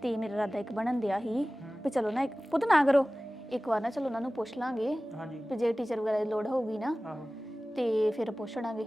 ਤੇ ਮੇਰਾ ਰਾਦਾ ਇੱਕ ਬਣਨ ਦਿਆ ਸੀ ਵੀ ਚਲੋ ਨਾ ਇੱਕ ਪੁੱਤ ਨਾ ਕਰੋ। ਇੱਕ ਵਾਰ ਨਾ ਚਲੋ ਉਹਨਾਂ ਨੂੰ ਪੁੱਛ ਲਾਂਗੇ ਹਾਂਜੀ। ਵੀ ਜੇ ਟੀਚਰ ਵਗੈਰਾ ਦੀ ਲੋੜ ਹੋਊਗੀ ਨਾ ਆਹੋ। ਤੇ ਫਿਰ ਪੁੱਛ ਲਾਂਗੇ।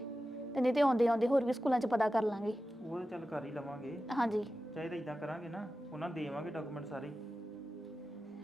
ਤੇ ਨਹੀਂ ਤੇ ਆਉਂਦੇ ਆਉਂਦੇ ਹੋਰ ਵੀ ਸਕੂਲਾਂ 'ਚ ਪਤਾ ਕਰ ਲਾਂਗੇ। ਉਹ ਤਾਂ ਚੱਲ ਕਰ ਹੀ ਲਵਾਂਗੇ। ਹਾਂਜੀ। ਚਾਹੇ ਤਾਂ ਇਦਾਂ ਕਰਾਂਗੇ ਨਾ ਉਹਨਾਂ ਨੂੰ ਦੇਵਾਂਗੇ ਡਾਕੂਮੈਂਟ ਸਾਰੇ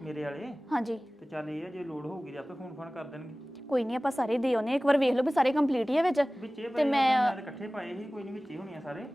ਮੇਰੇ ਵਾਲੇ। ਹਾਂਜੀ। ਤੇ ਚੱਲ ਇਹ ਆ ਜੇ ਲੋੜ ਹੋਊਗੀ ਤੇ ਆਪੇ ਫੋਨ ਫੋਨ ਕਰ ਦੇਣਗੇ। ਕੋਈ ਨਹੀਂ ਆਪਾਂ ਸਾਰੇ ਦੇ ਆਉਨੇ ਇੱਕ ਵਾਰ ਵੇਖ ਲਓ ਵੀ ਸਾਰੇ ਕੰਪਲੀਟ ਹੀ ਆ ਵਿੱਚ। ਵਿੱਚੇ ਪਏ ਮੈਂ ਤੇ ਇਕੱਠੇ ਪਾਏ ਸੀ ਕੋਈ ਨਹੀਂ ਵਿੱਚੇ ਹੋਣੇ ਆ ਸਾਰੇ।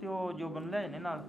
ਤੇ ਉਹ ਜੋਬਨ ਲੈ ਜਨੇ ਨਾਲ।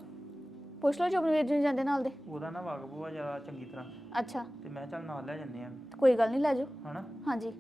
ਪੁੱਛ ਲਓ ਜੋਬਨਵੀਰ ਜੀ ਨੂੰ ਜਾਂਦੇ ਨਾਲ ਦੇ। ਉਹਦਾ ਨਾ ਵਾਗਬੂਆ ਜ਼ਿਆਦਾ ਚੰਗੀ ਤਰ੍ਹਾਂ। ਅੱਛਾ। ਤੇ ਮੈਂ ਚੱਲ ਨਾਲ ਲੈ ਜੰਨੇ ਆ ਕੋਈ ਗੱਲ ਨਹੀਂ ਲੈ ਜਾਓ। ਹਨਾ? ਹਾਂਜੀ।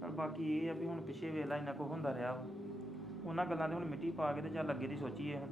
ਪਰ ਬਾਕੀ ਇਹ ਆ ਵੀ ਹੁਣ ਪਿੱਛੇ ਵੇਲਾ ਇੰਨਾ ਕੁ ਹੁੰਦਾ ਰਿਹਾ ਵਾ। ਉਹਨਾਂ ਗੱਲਾਂ ਤੇ ਹੁਣ ਮਿੱਟੀ ਪਾ ਕੇ ਤੇ ਚੱਲ ਅੱਗੇ ਦੀ ਸੋਚੀਏ ਹੁਣ।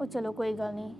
ਉਹ ਚਲੋ ਕੋਈ ਗੱਲ ਨਹੀਂ।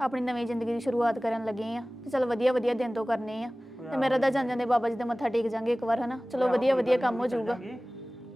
ਆਪਣੀ ਨਵੀਂ ਜ਼ਿੰਦਗੀ ਦੀ ਸ਼ੁਰੂਆਤ ਕਰਨ ਲੱਗੇ ਆ ਤੇ ਚਲ ਵਧੀਆ ਵਧੀਆ ਦਿਨ ਤੋਂ ਕਰਨੇ ਆ ਤੇ ਮੇਰਾ ਤਾਂ ਜਾਂਦੇ ਜਾਂਦੇ ਬਾਬਾ ਜੀ ਦਾ ਮੱਥਾ ਟੇਕ ਜਾਾਂਗੇ ਇੱਕ ਵਾਰ ਹਨਾ? ਚਲੋ ਵਧੀਆ ਵਧੀਆ ਕੰਮ ਹੋ ਜਾਊਗਾ।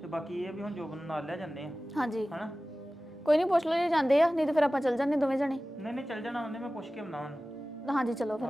ਤੇ ਬਾਕੀ ਇਹ ਆ ਵੀ ਹੁਣ ਜੋਬਨ ਨੂੰ ਨਾਲ ਲੈ ਜੰਨੇ ਆ ਹਾਂਜੀ। ਹਨਾ? ਕੋਈ ਨਹੀਂ ਪੁੱਛ ਲਓ ਜੇ ਜਾਂਦੇ ਆ ਨਹੀਂ ਤੇ ਫਿਰ ਆਪਾਂ ਚੱਲ ਜਾਂਦੇ ਦੋਵੇਂ ਜਣੇ। ਨਹੀਂ ਨਹੀਂ ਚੱਲ ਜਾਣਾ ਉਹਨੇ ਮੈਂ ਪੁੱਛ ਕੇ ਬਣਾਵਾਂ ਹਾਂਜੀ ਚਲੋ ਫਿਰ।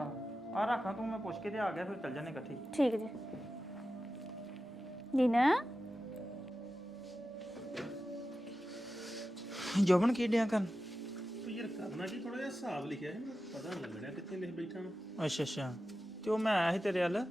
ਆ ਰੱਖਾਂ ਤੂੰ ਮੈਂ ਪੁੱਛ ਕੇ ਤੇ ਆ ਗਿਆ ਫਿਰ ਚੱਲ ਜਾਣੇ ਇਕੱਠੇ। ਠੀਕ ਜੀ। ਨੀਨਾ? ਜੋਬਨ ਕੀ ਡਿਆ ਕਰਨ? ਤੂੰ ਯਾਰ ਕਰਨਾ ਕੀ ਥੋੜਾ ਜਿਹਾ ਹਿਸਾਬ ਲਿਖਿਆ ਹੈ ਮੈਨੂੰ ਪਤਾ ਨਹੀਂ ਲੱਗ ਰਿਹਾ ਕਿੱਥੇ ਲਿਖ ਬੈਠਾ ਮੈਂ ਅੱਛਾ ਅੱਛਾ। ਤੇ ਉਹ ਮੈਂ ਆਇਆ ਸੀ ਤੇਰੇ ਵੱਲ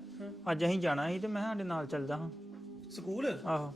ਅੱਜ ਅਸੀਂ ਜਾਣਾ ਸੀ ਤੇ ਮੈਂ ਕਿਹਾ ਸਾਡੇ ਨਾਲ ਚੱਲਦਾ ਹਾਂ। ਸਕੂਲ? ਆਹੋ।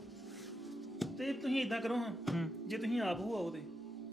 ਤੇ ਤੁਸੀਂ ਇਦਾਂ ਕਰੋ ਹਾਂ। ਹੂੰ। ਜੇ ਤੁਸੀਂ ਆਪ ਹੋ ਆਓ ਤੇ।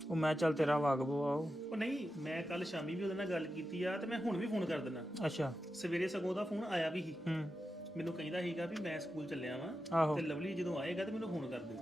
ਉਹ ਮੈਂ ਚੱਲ ਤੇਰਾ ਵਾਗਬੋ ਆਓ ਉਹ। ਨਹੀਂ ਮੈਂ ਕੱਲ ਸ਼ਾਮੀ ਵੀ ਉਹਦੇ ਨਾਲ ਗੱਲ ਕੀਤੀ ਆ ਤੇ ਮੈਂ ਹੁਣ ਵੀ ਫੋਨ ਕਰ ਦਿੰਦਾ। ਅੱਛਾ। ਸਵੇਰੇ ਸਗੋਂ ਦਾ ਫੋਨ ਆਇਆ ਵੀ ਸੀ। ਹੂੰ। ਮੈਨੂੰ ਕਹਿੰਦਾ ਸੀਗਾ ਵੀ ਮੈਂ ਸਕੂਲ ਚੱਲਿਆ ਵਾਂ ਆਹੋ। ਤੇ ਲਵਲੀ ਜਦੋਂ ਆਏਗਾ ਤੇ ਮੈਨੂੰ ਫੋਨ ਕਰ ਦਿਓ।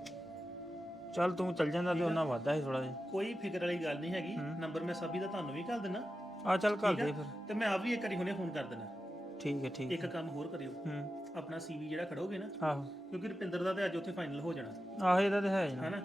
ਚੱਲ ਤੂੰ ਚੱਲ ਜਾਂਦਾ ਤੇ ਉਹਨਾਂ ਵਾਦਾ ਸੀ ਥੋੜਾ ਜਿਹਾ। ਕੋਈ ਫਿਕਰ ਵਾਲੀ ਗੱਲ ਨਹੀਂ ਹੈਗੀ। ਨੰਬਰ ਮੈਂ ਸਭੀ ਦਾ ਤੁਹਾਨੂੰ ਵੀ ਕਰ ਦਿੰਦਾ। ਆ ਚੱਲ ਕਰ ਦੇ ਫਿਰ। ਤੇ ਮੈਂ ਆਪ ਵੀ ਇੱਕ ਵਾਰੀ ਹੁਣੇ ਫੋਨ ਕਰ ਦੇਣਾ ਠੀਕ ਹੈ ਠੀਕ ਇੱਕ ਕੰਮ ਹੋਰ ਕਰਿਓ। ਹੂੰ। ਆਪਣਾ ਸੀਵੀ ਜਿਹੜਾ ਖੜੋਗੇ ਨਾ ਆਹੋ। ਕਿਉਂਕਿ ਰੁਪਿੰਦਰ ਦਾ ਤੇ ਅੱਜ ਉੱਥੇ ਫਾਈਨਲ ਹੋ ਜਾਣਾ। ਆਹੋ ਇਹਦਾ ਤੇ ਹੈ ਹੀ ਨਾ। ਹੈਨਾ?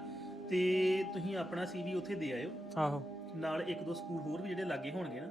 ਤੇ ਤੁਸੀਂ ਆਪਣਾ ਸੀਵੀ ਉੱਥੇ ਦੇ ਆਇਓ। ਆਹੋ। ਨਾਲ ਇੱਕ ਦੋ ਸਕੂਲ ਹੋਰ ਵੀ ਜਿਹੜੇ ਲਾਗੇ ਹੋਣਗੇ ਨਾ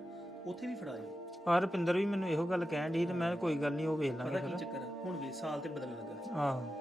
ਉੱਥੇ ਵੀ ਫੜਾਇਓ। ਆ ਰੁਪਿੰਦਰ ਵੀ ਮੈਨੂੰ ਇਹੋ ਗੱਲ ਕਹਿਣ ਦੀ ਤੇ ਮੈਂ ਕੋਈ ਗੱਲ ਨਹੀਂ ਉਹ ਵੇਖ ਲਾਂਗੇ ਪਤਾ ਕੀ ਚੱਕਰ ਆ? ਹੁਣ ਵੀ ਸਾਲ ਤੇ ਬਦਲਣ ਲੱਗਾ। ਆਹੋ।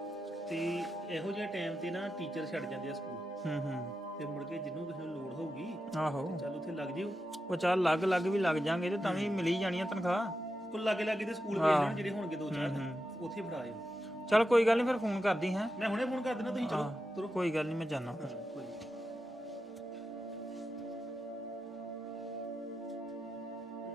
ਤੇ ਇਹੋ ਜਿਹੇ ਟਾਈਮ ਤੇ ਨਾ ਟੀਚਰ ਛੱਡ ਜਾਂਦੇ ਆ ਸਕੂਲ। ਹੂੰ ਹੂੰ। ਤੇ ਮੁੜ ਕੇ ਜਿਹਨੂੰ ਕਿਸੇ ਨੂੰ ਲੋੜ ਹੋਊਗੀ ਆਹੋ। ਚੱਲ ਉੱਥੇ ਲੱਗ ਜਿਓ। ਉਹ ਚੱਲ ਲੱਗ ਲੱਗ ਵੀ ਲੱਗ ਜਾਾਂਗੇ ਤੇ ਤਾਂ ਵੀ ਮਿਲੀ ਜਾਣੀਆਂ ਤਨਖਾਹ। ਕੋਲ ਲਾਗੇ ਲਾਗੇ ਦੇ ਸਕੂਲ ਵੇਚ ਲੈਣ ਜਿਹੜੇ ਹੋਣਗੇ ਦੋ ਚਾਰ ਉੱਥੇ ਫੜਾਇਓ ਚੱਲ ਕੋਈ ਗੱਲ ਨਹੀਂ ਫਿਰ ਫੋਨ ਕਰਦੀ ਹੈ। ਮੈਂ ਹੁਣੇ ਫੋਨ ਕਰ ਦਿੰਦਾ ਤੁਸੀਂ ਚਲੋ ਤੁਰੋ। ਕੋਈ ਗੱਲ ਨਹੀਂ ਮੈਂ ਜਾਣਾ ਫਿਰ ਕੋਈ ਨੀ।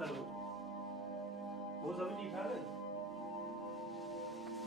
ਹੈਲੋ। ਉਹ ਸਭ ਠੀਕ ਠਾਕ? ਹੈ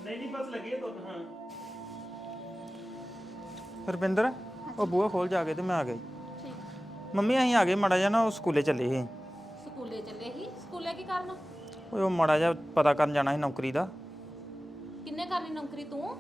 ਨਹੀਂ ਨਹੀਂ ਬਸ ਲੱਗੇ ਤੋਂ ਹਾਂ। ਰੁਪਿੰਦਰ ਉਹ ਬੂਹਾ ਖੋਲ ਜਾ ਕੇ ਤੇ ਮੈਂ ਆ ਗਈ ਮੰਮੀ ਅਸੀਂ ਆ ਗਏ ਮਾੜਾ ਨਾ ਉਹ ਸਕੂਲੇ ਚੱਲੇ ਸੀ। ਸਕੂਲੇ ਚੱਲੇ ਸੀ? ਸਕੂਲੇ ਕੀ ਕਰਨਾ? ਓਏ ਉਹ ਮਾੜਾ ਜਿਹਾ ਪਤਾ ਕਰਨ ਜਾਣਾ ਸੀ ਨੌਕਰੀ ਦਾ। ਕਿੰਨੇ ਕਰਨੀ ਨੌਕਰੀ ਤੂੰ?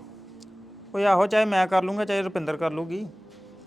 ਓਏ ਆਹੋ ਚਾਹੇ ਮੈਂ ਕਰ ਲੂੰਗਾ ਚਾਹੇ ਰੁਪਿੰਦਰ ਕਰ ਲੂਗੀ।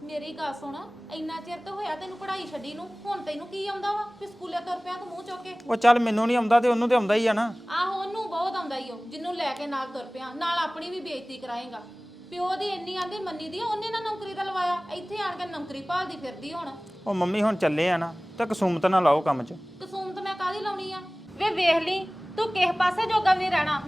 ਮੇਰੀ ਗੱਲ ਸੁਣ ਇੰਨਾ ਚਿਰ ਤਾਂ ਹੋਇਆ ਤੈਨੂੰ ਪੜ੍ਹਾਈ ਛੱਡੀ ਨੂੰ। ਹੁਣ ਤੈਨੂੰ ਕੀ ਆਉਂਦਾ ਵਾ? ਕਿ ਸਕੂਲੇ ਤੁਰ ਪਿਆ ਤੂੰ ਮੂੰਹ ਚੁੱਕ ਕੇ। ਉਹ ਚੱਲ ਮੈਨੂੰ ਨਹੀਂ ਆਉਂਦਾ ਤੇ ਉਹਨੂੰ ਤੇ ਆਉਂਦਾ ਹੀ ਆ ਨਾ। ਆਹੋ ਉਹਨੂੰ ਬਹੁਤ ਆਉਂਦਾ ਈ ਉਹ ਜਿੰਨੂੰ ਲੈ ਕੇ ਨਾਲ ਤੁਰ ਪਿਆ। ਨਾਲ ਆਪਣੀ ਵੀ ਬੇਇੱਜ਼ਤੀ ਕਰਾਏਗਾ। ਪਿਓ ਦੀ ਇੰਨੀ ਆਂਦੀ ਮੰਨੀ ਦੀ ਆ, ਉਹਨੇ ਨਾ ਨੌਕਰੀ ਦਾ ਲਵਾਇਆ ਇੱਥੇ ਆਣ ਕੇ ਨੌਕਰੀ ਭਾਲਦੀ ਫਿਰਦੀ ਹੁਣ। ਉਹ ਮੰਮੀ ਹੁਣ ਚੱਲੇ ਆ ਨਾ ਤਾਂ ਕਸੂਮਤ ਨਾ ਲਾਓ ਕੰਮ 'ਚ। ਕਸੂਮਤ ਮੈਂ ਕਾਦੀ ਲਾਉਣੀ ਆ? ਵੇ ਵੇਖ ਲਈ ਤੂੰ ਕਿਸ ਪਾਸੇ ਜੋਗਾ ਵੀ ਨਹੀਂ ਰਹਿਣਾ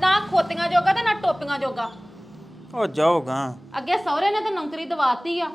ਨਾ ਖੋਤੀਆਂ ਜੋਗਾ ਤੇ ਨਾ ਟੋਪੀਆਂ ਜੋਗਾ। ਉਹ ਜਾਓਗਾ। ਅੱਗੇ ਸਹੁਰੇ ਨੇ ਤੇ ਨੌਕਰੀ ਦਵਾਤੀ ਆ।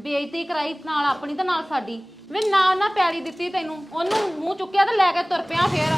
ਬੇਇੱਜ਼ਤੀ ਕਰਾਈ ਨਾਲ ਆਪਣੀ ਤੇ ਨਾਲ ਸਾਡੀ। ਵੇ ਨਾ ਨਾ ਪੈੜੀ ਦਿੱਤੀ ਤੈਨੂੰ ਉਹਨੂੰ ਮੂੰਹ ਚੁੱਕਿਆ ਤੇ ਲੈ ਕੇ ਤੁਰ ਪਿਆ ਫੇਰ।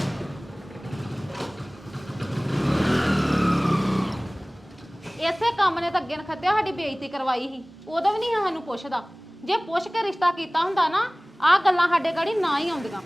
ਇਸੇ ਕੰਮ ਨੇ ਤਾਂ ਅੱਗੇ ਨਖੱਤਿਆ ਸਾਡੀ ਬੇਇੱਜ਼ਤੀ ਕਰਵਾਈ ਸੀ। ਉਦੋਂ ਵੀ ਨਹੀਂ ਸਾਨੂੰ ਪੁੱਛਦਾ। ਜੇ ਪੁੱਛ ਕੇ ਰਿਸ਼ਤਾ ਕੀਤਾ ਹੁੰਦਾ ਨਾ ਆਹ ਗੱਲਾਂ ਸਾਡੇ ਗਾੜੀ ਨਾ ਹੀ ਆਉਂਦੀਆਂ।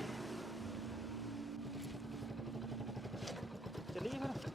ਚੱਲੀਏ ਫਿਰ?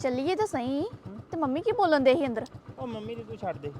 ਚੱਲੀਏ ਤਾਂ ਸਹੀ। ਤੇ ਮੰਮੀ ਕੀ ਬੋਲਣ ਦੇ ਸੀ ਅੰਦਰ? ਉਹ ਮੰਮੀ ਦੀ ਤੂੰ ਛੱਡ ਦੇ।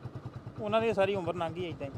ਉਹਨਾਂ ਦੀ ਸਾਰੀ ਉਮਰ ਲੰਘ ਗਈ ਏਦਾਂ ਹੀ।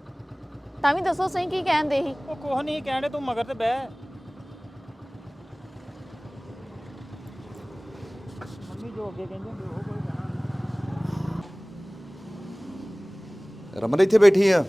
ਤਾਂ ਵੀ ਦੱਸੋ ਸਹੀ ਕੀ ਕਹਿੰਦੇ ਸੀ। ਉਹ ਕੁਛ ਨਹੀਂ ਕਹਿਣੇ ਤੂੰ ਮਗਰ ਤੇ ਬਹਿ। ਮੰਮੀ ਜੋ ਅੱਗੇ ਕਹਿੰਦੇ ਹੁੰਦੇ ਉਹ ਕੋਈ ਰਮਨ ਇੱਥੇ ਬੈਠੀ ਆ?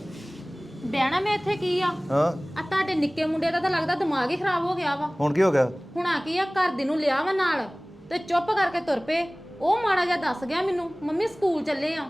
ਬਹਿਣਾ ਮੈਂ ਇੱਥੇ ਕੀ ਆ? ਹਾਂ। ਆ ਤੁਹਾਡੇ ਨਿੱਕੇ ਮੁੰਡੇ ਦਾ ਤਾਂ ਲੱਗਦਾ ਦਿਮਾਗ ਹੀ ਖਰਾਬ ਹੋ ਗਿਆ ਵਾ। ਹੁਣ ਕੀ ਹੋ ਗਿਆ? ਹੁਣ ਆ ਕੀ ਆ ਘਰ ਦੀ ਨੂੰ ਲਿਆ ਵਾ ਨਾਲ ਤੇ ਚੁੱਪ ਕਰਕੇ ਤੁਰ ਪਏ। ਉਹ ਮਾੜਾ ਜਿਹਾ ਦੱਸ ਗਿਆ ਮੈਨੂੰ ਮੰਮੀ ਸਕੂਲ ਚੱਲੇ ਆ।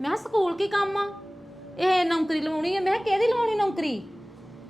ਮੈਂ ਕਿਹਾ ਸਕੂਲ ਕੀ ਕੰਮ ਆ? ਇਹ ਨੌਕਰੀ ਲਵਾਉਣੀ ਹੈ ਮੈਂ ਕਿਹਾ ਕਿਹਦੀ ਲਵਾਉਣੀ ਨੌਕਰੀ?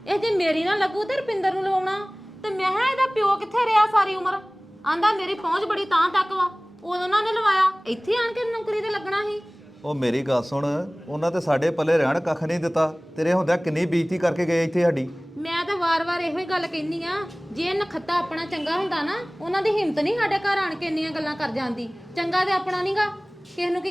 ਇਹ ਜੇ ਮੇਰੀ ਨਾ ਲੱਗੂ ਤੇ ਰੁਪਿੰਦਰ ਨੂੰ ਲਵਾਉਣਾ। ਤੇ ਮੈਂ ਕਿਹਾ ਇਹਦਾ ਪਿਓ ਕਿੱਥੇ ਰਿਹਾ ਸਾਰੀ ਉਮਰ? ਆਂਦਾ ਮੇਰੀ ਪਹੁੰਚ ਬੜੀ ਤਾਂ ਤੱਕ ਵਾ। ਉਦੋਂ ਉਹਨਾਂ ਨੇ ਲਵਾਇਆ ਇੱਥੇ ਆਣ ਕੇ ਨੌਕਰੀ ਤੇ ਲੱਗਣਾ ਸੀ। ਉਹ ਮੇਰੀ ਗੱਲ ਸੁਣ ਉਹਨਾਂ ਤੇ ਸਾਡੇ ਪੱਲੇ ਰਹਿਣ ਕੱਖ ਨਹੀਂ ਦਿੱਤਾ। ਤੇਰੇ ਹੁੰਦਿਆਂ ਕਿੰਨੀ ਬੇਇੱਜ਼ਤੀ ਕਰਕੇ ਗਏ ਇੱਥੇ ਸਾਡੀ। ਮੈਂ ਤਾਂ ਵਾਰ-ਵਾਰ ਇਹੋ ਹੀ ਗੱਲ ਕਹਿੰਦੀ ਆ ਜੇ ਨਖੱਤਾ ਆਪਣਾ ਚੰਗਾ ਹੁੰਦਾ ਨਾ ਉਹਨਾਂ ਦੀ ਹਿੰਮਤ ਨਹੀਂ ਸਾਡੇ ਘਰ ਆਣ ਕੇ ਇੰਨੀਆਂ ਗੱਲਾਂ ਕਰ ਜਾਂਦੀ। ਚੰਗਾ ਤੇ ਆਪਣਾ ਨਹੀਂਗਾ ਕਿਸ ਨੂੰ ਕੀ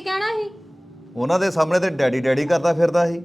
ਕਹਿਣਾ ਸੀ? ਉਹਨਾਂ ਦੇ ਸਾਹਮਣੇ ਤੇ ਡੈਡੀ ਡੈਡੀ ਕਰਦਾ ਫਿਰਦਾ ਸੀ।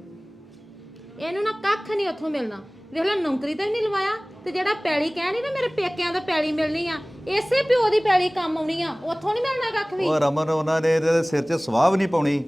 ਇਹਨੂੰ ਨਾ ਕੱਖ ਨਹੀਂ ਉੱਥੋਂ ਮਿਲਣਾ। ਵੇਖ ਲੈ ਨੌਕਰੀ ਤਾਂ ਨਹੀਂ ਲਵਾਇਆ ਤੇ ਜਿਹੜਾ ਪੈਲੀ ਕਹਿਣੀ ਨਾ ਮੇਰੇ ਪੇਕਿਆਂ ਦਾ ਪੈਲੀ ਮਿਲਣੀ ਆ ਇਸੇ ਪਿਓ ਦੀ ਪੈਲੀ ਕੰਮ ਆਉਣੀ ਆ ਉੱਥੋਂ ਨਹੀਂ ਮਿਲਣਾ ਕੱਖ ਵੀ। ਉਹ ਰਮਨ ਉਹਨਾਂ ਨੇ ਇਹਦੇ ਸਿਰ 'ਚ ਸਵਾਹ ਵੀ ਨਹੀਂ ਪਾਉਣੀ।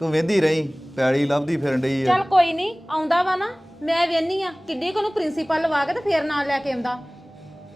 ਤੂੰ ਵੇਂਦੀ ਰਹੀ ਪੈੜੀ ਲੱਭਦੀ ਫਿਰਨ ਡਈ ਆ। ਚੱਲ ਕੋਈ ਨਹੀਂ ਆਉਂਦਾ ਵਾ ਨਾ ਮੈਂ ਵੇਹਨੀ ਆ ਕਿੱਡੀ ਕੋਲ ਪ੍ਰਿੰਸੀਪਲ ਲਵਾ ਕੇ ਤੇ ਫੇਰ ਨਾਲ ਲੈ ਕੇ ਆਉਂਦਾ।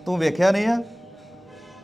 ਤੂੰ ਵੇਖਿਆ ਨਹੀਂ ਆ?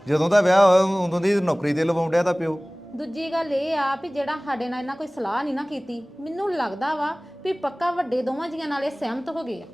ਜਦੋਂ ਦਾ ਵਿਆਹ ਹੋਇਆ ਉਦੋਂ ਦੀ ਨੌਕਰੀ ਤੇ ਲਵਾਉਂਦਿਆ ਤਾਂ ਪਿਓ। ਦੂਜੀ ਗੱਲ ਇਹ ਆ ਵੀ ਜਿਹੜਾ ਸਾਡੇ ਨਾਲ ਇਹਨਾਂ ਕੋਈ ਸਲਾਹ ਨਹੀਂ ਨਾ ਕੀਤੀ ਮੈਨੂੰ ਲੱਗਦਾ ਵਾ ਵੀ ਪੱਕਾ ਵੱਡੇ ਦੋਵਾਂ ਜੀਆਂ ਨਾਲ ਇਹ ਸਹਿਮਤ ਹੋ ਗਏ ਆ।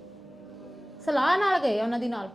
ਸਲਾਹ ਨਾਲ ਗਏ ਆ ਉਹਨਾਂ ਦੀ ਨਾਲ।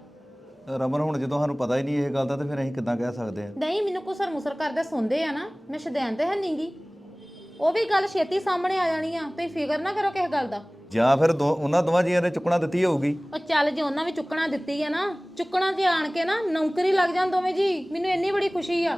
ਰਮਨ ਹੁਣ ਜਦੋਂ ਸਾਨੂੰ ਪਤਾ ਹੀ ਨਹੀਂ ਇਹ ਗੱਲ ਦਾ ਤੇ ਫਿਰ ਅਸੀਂ ਕਿੱਦਾਂ ਕਹਿ ਸਕਦੇ ਆ ਨਹੀਂ ਮੈਨੂੰ ਕੁਸਰ ਮੁਸਰ ਕਰਦੇ ਸੁਣਦੇ ਆ ਨਾ ਮੈਂ ਸ਼ਦੈਨ ਤੇ ਹੈ ਨਹੀਂਗੀ ਉਹ ਵੀ ਗੱਲ ਛੇਤੀ ਸਾਹਮਣੇ ਆ ਜਾਣੀ ਆ ਤੁਸੀਂ ਫਿਕਰ ਨਾ ਕਰੋ ਕਿਸੇ ਗੱਲ ਦਾ। ਜਾਂ ਫਿਰ ਦੋ- ਉਹਨਾਂ ਦੋਵਾਂ ਜੀਆਂ ਨੇ ਚੁੱਕਣਾ ਦਿੱਤੀ ਹੋਊਗੀ। ਉਹ ਚੱਲ ਜੇ ਉਹਨਾਂ ਵੀ ਚੁੱਕਣਾ ਦਿੱਤੀ ਆ ਨਾ ਚੁੱਕਣਾ ਤੇ ਆਣ ਕੇ ਨਾ ਨੌਕਰੀ ਲੱਗ ਜਾਣ ਦੋਵੇਂ ਜੀ ਮੈਨੂੰ ਇੰਨੀ ਬੜੀ ਖੁਸ਼ੀ ਆ।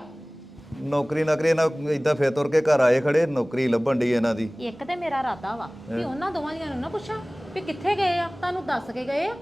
ਨੌਕਰੀ ਨਕਰੀ ਇਹਨਾਂ ਇਦਾਂ ਫੇਰ ਤੁਰ ਕੇ ਘਰ ਆਏ ਖੜੇ ਨੌਕਰੀ ਲੱਭਣ ਦੀ ਇਹਨਾਂ ਦੀ। ਇੱਕ ਤੇ ਮੇਰਾ ਇਰਾਦਾ ਵਾ ਵੀ ਉਹਨਾਂ ਦੋਵਾਂ ਜੀਆਂ ਨੂੰ ਨਾ ਪੁੱਛਾਂ ਵੀ ਕਿੱਥੇ ਗਏ ਆ ਤੁਹਾਨੂੰ ਦੱਸ ਕੇ ਗਏ ਆ।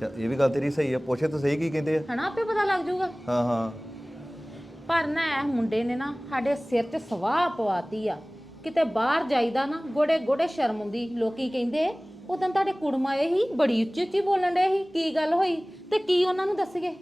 ਚੱਲ, ਇਹ ਵੀ ਗੱਲ ਤੇਰੀ ਸਹੀ ਆ ਪੁੱਛੇ ਤਾਂ ਸਹੀ ਕੀ ਕਹਿੰਦੇ ਆ। ਹਨਾ ਆਪੇ ਪਤਾ ਲੱਗ ਜਾਊਗਾ। ਹਾਂ ਹਾਂ। ਪਰ ਨਾ ਇਹ ਮੁੰਡੇ ਨੇ ਨਾ ਸਾਡੇ ਸਿਰ 'ਚ ਸਵਾਹ ਪਵਾਤੀ ਆ। ਕਿਤੇ ਬਾਹਰ ਜਾਈਦਾ ਨਾ ਗੋੜੇ ਗੋੜੇ ਸ਼ਰਮ ਆਉਂਦੀ। ਲੋਕੀ ਕਹਿੰਦੇ ਉਦੋਂ ਤੁਹਾਡੇ ਕੁੜਮਾ ਇਹ ਹੀ ਬੜੀ ਉੱਚੀ ਉੱਚੀ ਬੋਲਣ ਦੇ ਸੀ। ਕੀ ਗੱਲ ਹੋਈ? ਤੇ ਕੀ ਉਹਨਾਂ ਨੂੰ ਦੱਸੀਏ?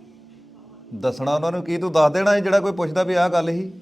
ਦੱਸਣਾ ਉਹਨਾਂ ਨੂੰ ਕੀ? ਤੂੰ ਦੱਸ ਦੇਣਾ ਸੀ ਜਿਹੜਾ ਕੋਈ ਪੁੱਛਦਾ ਵੀ ਆਹ ਗੱਲ ਹੀ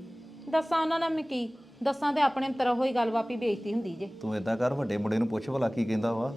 ਦੱਸਾਂ ਉਹਨਾਂ ਨਾਲ ਮੈਂ ਕੀ? ਦੱਸਾਂ ਤੇ ਆਪਣੇ ਤਰ੍ਹਾਂ ਹੋਈ ਗੱਲ ਵਾਪੀ ਬੇਇੱਜ਼ਤੀ ਹੁੰਦੀ ਜੇ। ਤੂੰ ਇਦਾਂ ਕਰ ਵੱਡੇ ਮੁੰਡੇ ਨੂੰ ਪੁੱਛ ਭਲਾ ਕੀ ਕਹਿੰਦਾ ਵਾ।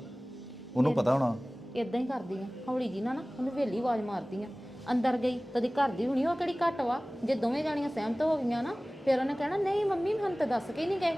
ਉਹਨੂੰ ਪਤਾ ਹੋਣਾ। ਇਦਾਂ ਹੀ ਕਰਦੀ ਆ। ਹੌਲੀ ਜੀ ਨਾ ਨਾ ਉਹਨੂੰ ਵੇਲੀ ਆਵਾਜ਼ ਮਾਰਦੀ ਆ। ਅੰਦਰ ਗਈ ਤਦੀ ਘਰ ਦੀ ਹੁਣੀ ਉਹ ਕਿਹੜੀ ਘੱਟ ਵਾ? ਜੇ ਦੋਵੇਂ ਜਾਣੀਆਂ ਸਹਿਮਤ ਹੋ ਗਈਆਂ ਨਾ ਫਿਰ ਉਹਨੇ ਕਹਿਣਾ ਨਹੀਂ ਮੰਮੀ ਮੈਨੂੰ ਤਾਂ ਦੱਸ ਕੇ ਨਹੀਂ ਗਏ।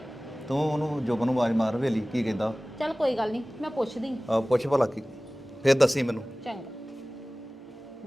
ਤੂੰ ਉਹਨੂੰ ਜੁਗ ਨੂੰ ਆਵਾਜ਼ ਮਾਰ ਵੇਲੀ ਕੀ ਕਹਿੰਦਾ? ਚੱਲ ਕੋਈ ਗੱਲ ਨਹੀਂ ਮੈਂ ਪੁੱਛਦੀ ਆਂ। ਆ ਪੁੱਛ ਭਲਾ ਕੀ ਫੇਰ ਦੱਸੀ ਮੈਨੂੰ। ਚੰਗਾ।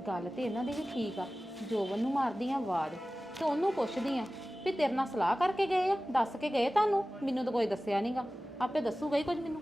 ਗੱਲ ਤੇ ਇਹਨਾਂ ਦੀ ਵੀ ਠੀਕ ਆ। ਜੋਬਨ ਨੂੰ ਮਾਰਦੀ ਆ ਆਵਾਜ਼ ਤੇ ਉਹਨੂੰ ਪੁੱਛਦੀ ਆ ਵੀ ਤੇਰੇ ਨਾਲ ਸਲਾਹ ਕਰਕੇ ਗਏ ਆ? ਦੱਸ ਕੇ ਗਏ ਤੁਹਾਨੂੰ? ਮੈਨੂੰ ਤਾਂ ਕੋਈ ਦੱਸਿਆ ਨਹੀਂਗਾ ਆਪੇ ਦੱਸੂਗਾ ਹੀ ਕੁਝ ਮੈਨੂੰ।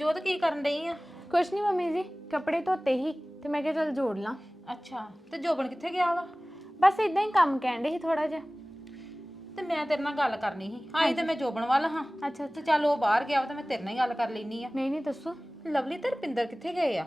ਜੋਤ ਕੀ ਕਰਨ ਡਈ ਆ? ਕੁਛ ਨਹੀਂ ਮੰਮੀ ਜੀ ਕੱਪੜੇ ਧੋਤੇ ਹੀ ਤੇ ਮੈਂ ਕਿਹਾ ਚਲ ਜੋੜ ਲਾਂ। ਅੱਛਾ ਤੇ ਜੋਬਨ ਕਿੱਥੇ ਗਿਆ ਵਾ? ਬਸ ਇਦਾਂ ਹੀ ਕੰਮ ਕਹਿਣ ਦੇ ਸੀ ਥੋੜਾ ਜਿਹਾ। ਤੇ ਮੈਂ ਤੇਰੇ ਨਾਲ ਗੱਲ ਕਰਨੀ ਸੀ। ਆਈ ਤੇ ਮੈਂ ਜੋਬਨ ਵੱਲ ਹਾਂ। ਅੱਛਾ ਤੇ ਚੱਲ ਉਹ ਬਾਹਰ ਗਿਆ ਵਾ ਤੇ ਮੈਂ ਤੇਰੇ ਨਾਲ ਹੀ ਗੱਲ ਕਰ ਲੈਣੀ ਆ। ਨਹੀਂ ਨਹੀਂ ਦੱਸੋ। ਲਵਲੀ ਤੇ ਰਪਿੰਦਰ ਕਿੱਥੇ ਗਏ ਆ?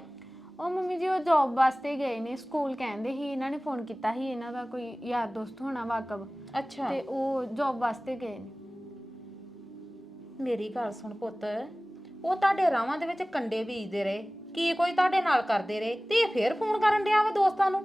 ਉਹ ਮੰਮੀ ਜੀ ਉਹ ਜੌਬ ਵਾਸਤੇ ਗਏ ਨੇ ਸਕੂਲ ਕਹਿੰਦੇ ਸੀ ਇਹਨਾਂ ਨੇ ਫੋਨ ਕੀਤਾ ਸੀ ਇਹਨਾਂ ਦਾ ਕੋਈ ਯਾਰ ਦੋਸਤ ਹੋਣਾ ਵਾਕਬ ਅੱਛਾ। ਤੇ ਉਹ ਜੌਬ ਵਾਸਤੇ ਗਏ ਨੇ। ਮੇਰੀ ਗੱਲ ਸੁਣ ਪੁੱਤ ਉਹ ਤੁਹਾਡੇ ਰਾਵਾਂ ਦੇ ਵਿੱਚ ਕੰਡੇ ਬੀਜਦੇ ਰਹੇ ਕੀ ਕੋਈ ਤੁਹਾਡੇ ਨਾਲ ਕਰਦੇ ਰਹੇ ਤੇ ਇਹ ਫੇਰ ਫੋਨ ਕਰਨ ਡਿਆ ਵਾ ਦੋਸਤਾਂ ਨੂੰ?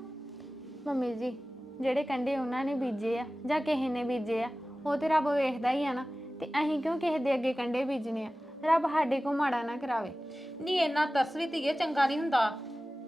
ਮੰਮੀ ਜੀ ਜਿਹੜੇ ਕੰਡੇ ਉਹਨਾਂ ਨੇ ਬੀਜੇ ਆ ਜਾਂ ਕਿਸੇ ਨੇ ਬੀਜੇ ਆ ਉਹ ਤੇ ਰੱਬ ਵੇਖਦਾ ਹੀ ਆ ਨਾ ਤੇ ਅਸੀਂ ਕਿਉਂ ਕਿਸੇ ਦੇ ਅੱਗੇ ਕੰਡੇ ਬੀਜਨੇ ਆ? ਰੱਬ ਸਾਡੇ ਕੋ ਮਾੜਾ ਨਾ ਕਰਾਵੇ। ਨਹੀਂ ਇੰਨਾ ਤਰਸ ਵੀ ਧੀਏ ਚੰਗਾ ਨਹੀਂ ਹੁੰਦਾ।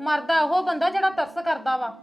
ਮਰਦਾ ਉਹ ਬੰਦਾ ਜਿਹੜਾ ਤਰਸ ਕਰਦਾ ਵਾ।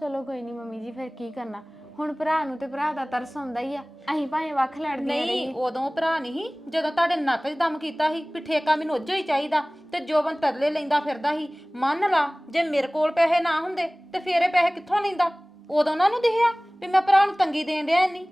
ਚਲੋ ਕੋਈ ਨਹੀਂ ਮੰਮੀ ਜੀ ਫਿਰ ਕੀ ਕਰਨਾ? ਹੁਣ ਭਰਾ ਨੂੰ ਤੇ ਭਰਾ ਦਾ ਤਰਸ ਆਉਂਦਾ ਹੀ ਆ। ਅਸੀਂ ਭਾਵੇਂ ਵੱਖ ਲੜਦੇ ਨਹੀਂ ਉਦੋਂ ਭਰਾ ਨਹੀਂ ਜਦੋਂ ਤੁਹਾਡੇ ਨੱਕ 'ਚ ਦਮ ਕੀਤਾ ਸੀ ਵੀ ਠੇਕਾ ਮੈਨੂੰ ਉੱਜੋ ਹੀ ਚਾਹੀਦਾ ਤੇ ਜੋਬਨ ਤਰਲੇ ਲੈਂਦਾ ਫਿਰਦਾ ਸੀ। ਮੰਨ ਲਾ ਜੇ ਮੇਰੇ ਕੋਲ ਪੈਸੇ ਨਾ ਹੁੰਦੇ ਤੇ ਫੇਰੇ ਪੈਸੇ ਕਿੱਥੋਂ ਲੈਂਦਾ? ਉਦੋਂ ਉਹਨਾਂ ਨੂੰ ਦਿਖਿਆ ਵੀ ਮੈਂ ਭਰਾ ਨੂੰ ਤੰਗੀ ਦੇਣ ਡਿਆ ਇੰਨੀ।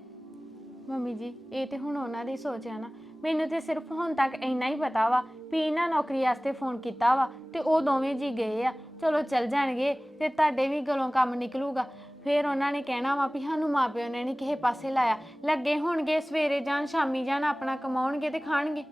ਮੰਮੀ ਜੀ ਇਹ ਤੇ ਹੁਣ ਉਹਨਾਂ ਦੀ ਸੋਚ ਆ ਨਾ। ਮੈਨੂੰ ਤੇ ਸਿਰਫ ਹੁਣ ਤੱਕ ਇੰਨਾ ਹੀ ਪਤਾ ਵਾ ਵੀ ਇਹਨਾਂ ਨੌਕਰੀ ਵਾਸਤੇ ਫੋਨ ਕੀਤਾ ਵਾ ਤੇ ਉਹ ਦੋਵੇਂ ਜੀ ਗਏ ਆ। ਚਲੋ ਚੱਲ ਜਾਣਗੇ ਤੇ ਤੁਹਾਡੇ ਵੀ ਗਲੋਂ ਕੰਮ ਨਿਕਲੂਗਾ। ਫਿਰ ਉਹਨਾਂ ਨੇ ਕਹਿਣਾ ਵਾ ਵੀ ਸਾਨੂੰ ਮਾਪਿਓ ਨੇ ਨਹੀਂ ਕਿਸੇ ਪਾਸੇ ਲਾਇਆ। ਲੱਗੇ ਹੋਣਗੇ ਸਵੇਰੇ ਜਾਣ ਸ਼ਾਮੀ ਜਾਣ ਆਪਣਾ ਕਮਾਉਣਗੇ ਤੇ ਖਾਣਗੇ।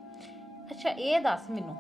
ਅੱਛਾ ਇਹ ਦੱਸ ਮੈਨੂੰ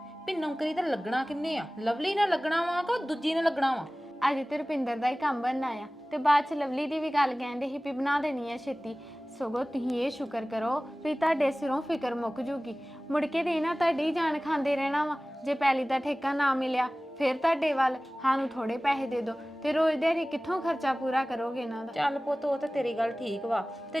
ਵੀ ਨੌਕਰੀ ਤੇ ਲੱਗਣਾ ਕਿੰਨੇ ਆ? ਲਵਲੀ ਨੇ ਲੱਗਣਾ ਵਾ ਕਿ ਦੂਜੀ ਨੇ ਲੱਗਣਾ ਵਾ? ਅੱਜ ਤੇ ਰੁਪਿੰਦਰ ਦਾ ਹੀ ਕੰਮ ਬਣਨਾ ਆ ਤੇ ਬਾਅਦ ਚ ਲਵਲੀ ਦੀ ਵੀ ਗੱਲ ਕਹਿੰਦੇ ਸੀ ਵੀ ਬਣਾ ਦੇਣੀ ਆ ਛੇਤੀ। ਸਗੋਂ ਤੁਸੀਂ ਇਹ ਸ਼ੁਕਰ ਕਰੋ ਵੀ ਤੁਹਾਡੇ ਸਿਰੋਂ ਫਿਕਰ ਮੁੱਕ ਜੂਗੀ। ਮੁੜ ਕੇ ਤੇ ਇਹਨਾਂ ਤੁਹਾਡੀ ਜਾਨ ਖਾਂਦੇ ਰਹਿਣਾ ਵਾ। ਜੇ ਪੈਲੀ ਦਾ ਠੇਕਾ ਨਾ ਮਿਲਿਆ ਫਿਰ ਤੁਹਾਡੇ ਵੱਲ ਸਾਨੂੰ ਥੋੜੇ ਪੈਸੇ ਦੇ ਦਿਓ ਤੇ ਰੋਜ਼ ਦਿਹਾੜੀ ਕਿੱਥੋਂ ਖਰਚਾ ਪੂਰਾ ਕਰੋਗੇ ਇਹਨਾਂ ਦਾ? ਚੱਲ ਪੁੱਤ ਉਹ ਤੇ ਤੇਰੀ ਗੱਲ ਠੀਕ ਵਾ। ਤੇ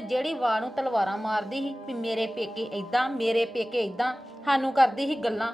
ਜਿਹੜੀ ਵਾਰ ਨੂੰ ਤਲਵਾਰਾਂ ਮਾਰਦੀ ਸੀ ਵੀ ਮੇਰੇ ਪੇਕੇ ਇਦਾਂ ਮੇਰੇ ਪੇਕੇ ਇਦਾਂ ਸਾਨੂੰ ਕਰਦੀ ਸੀ ਗੱਲਾਂ।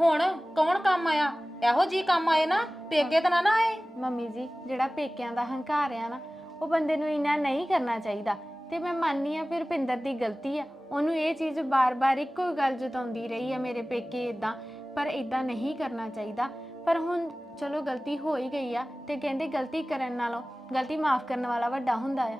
ਹੁਣ ਕੌਣ ਕੰਮ ਆਇਆ? ਇਹੋ ਜੀ ਕੰਮ ਆਏ ਨਾ ਪੇਕੇ ਤਾਂ ਨਾ ਨਾ ਆਏ। ਮੰਮੀ ਜੀ ਜਿਹੜਾ ਪੇਕਿਆਂ ਦਾ ਹੰਕਾਰ ਆ ਨਾ ਉਹ ਬੰਦੇ ਨੂੰ ਇੰਨਾ ਨਹੀਂ ਕਰਨਾ ਚਾਹੀਦਾ। ਤੇ ਮੈਂ ਮੰਨਨੀ ਆ ਫਿਰ ਰੁਪਿੰਦਰ ਦੀ ਗਲਤੀ ਆ। ਉਹਨੂੰ ਇਹ ਚੀਜ਼ ਬਾਰ-ਬਾਰ ਇੱਕੋ ਹੀ ਗੱਲ ਜਤਾਉਂਦੀ ਰਹੀ ਆ ਮੇਰੇ ਪੇਕੇ ਇਦਾਂ ਪਰ ਇਦਾਂ ਨਹੀਂ ਕਰਨਾ ਚਾਹੀਦਾ। ਪਰ ਹੁਣ ਚਲੋ ਗਲਤੀ ਹੋ ਹੀ ਗਈ ਆ ਤੇ ਕਹਿੰਦੇ ਗਲਤੀ ਕਰਨ ਨਾਲੋਂ ਗਲਤੀ ਮਾਫ ਕਰਨ ਵਾਲਾ ਵੱਡਾ ਹੁੰਦਾ ਆ।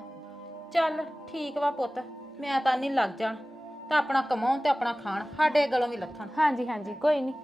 ਚੱਲ ਠੀਕ ਵਾ ਪੁੱਤ ਮੈਂ ਤਾਂ ਨਹੀਂ ਲੱਗ ਜਾਣ। ਤਾਂ ਆਪਣਾ ਕਮਾਉਣ ਤੇ ਆਪਣਾ ਖਾਣ ਸਾਡੇ ਗਲੋਂ ਵੀ ਲੱਥਣ। ਹਾਂਜੀ ਹਾਂਜੀ ਕੋਈ ਨਹੀਂ।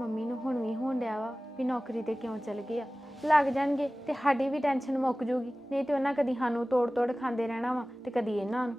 ਮੰਮੀ ਨੂੰ ਹੁਣ ਵੀ ਹੋਣ ਡਿਆ ਵਾ ਵੀ ਨੌਕਰੀ ਤੇ ਕਿਉਂ ਚਲ ਗਏ ਆ। ਲੱਗ ਜਾਣਗੇ ਤੇ ਸਾਡੀ ਵੀ ਟੈਨਸ਼ਨ ਮੁੱਕ ਜੂਗੀ ਨਹੀਂ ਤੇ ਉਹਨਾਂ ਕਦੀ ਸਾਨੂੰ ਤੋੜ ਤੋੜ ਖਾਂਦੇ ਰਹਿਣਾ ਵਾ ਤੇ ਕਦੀ ਇਹਨਾਂ ਨੂੰ।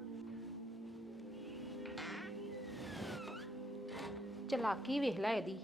ਚਲਾਕੀ ਵੇਖ ਲੈ ਇਹਦੀ।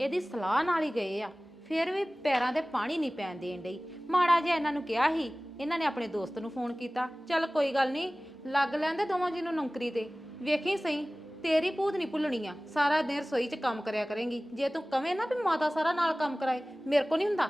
ਇਹਦੀ ਸਲਾਹ ਨਾਲ ਹੀ ਗਏ ਆ। ਫਿਰ ਵੀ ਪੈਰਾਂ ਦੇ ਪਾਣੀ ਨਹੀਂ ਪੈਣ ਦੇਣ ਡਈ। ਮਾੜਾ ਜਿਹਾ ਇਹਨਾਂ ਨੂੰ ਕਿਹਾ ਸੀ, ਇਹਨਾਂ ਨੇ ਆਪਣੇ ਦੋਸਤ ਨੂੰ ਫੋਨ ਕੀਤਾ। ਚੱਲ ਕੋਈ ਗੱਲ ਨਹੀਂ, ਲੱਗ ਲੈਂਦੇ ਦੋਵਾਂ ਜੀ ਨੂੰ ਨੌਕਰੀ ਤੇ। ਵੇਖੀ ਸਹੀ, ਤੇਰੀ ਭੂਤ ਨਹੀਂ ਭੁੱਲਣੀ ਆ। ਸਾਰਾ ਦਿਨ ਰਸੋਈ 'ਚ ਕੰਮ ਕਰਿਆ ਕਰੇਂਗੀ। ਜੇ ਤੂੰ ਕਵੇਂ ਨਾ ਵੀ ਮਾਤਾ ਸਾਰਾ ਨਾਲ ਕੰਮ ਕਰਾਏ, ਮੇਰੇ ਕੋ ਨਹੀਂ ਹੁੰਦਾ।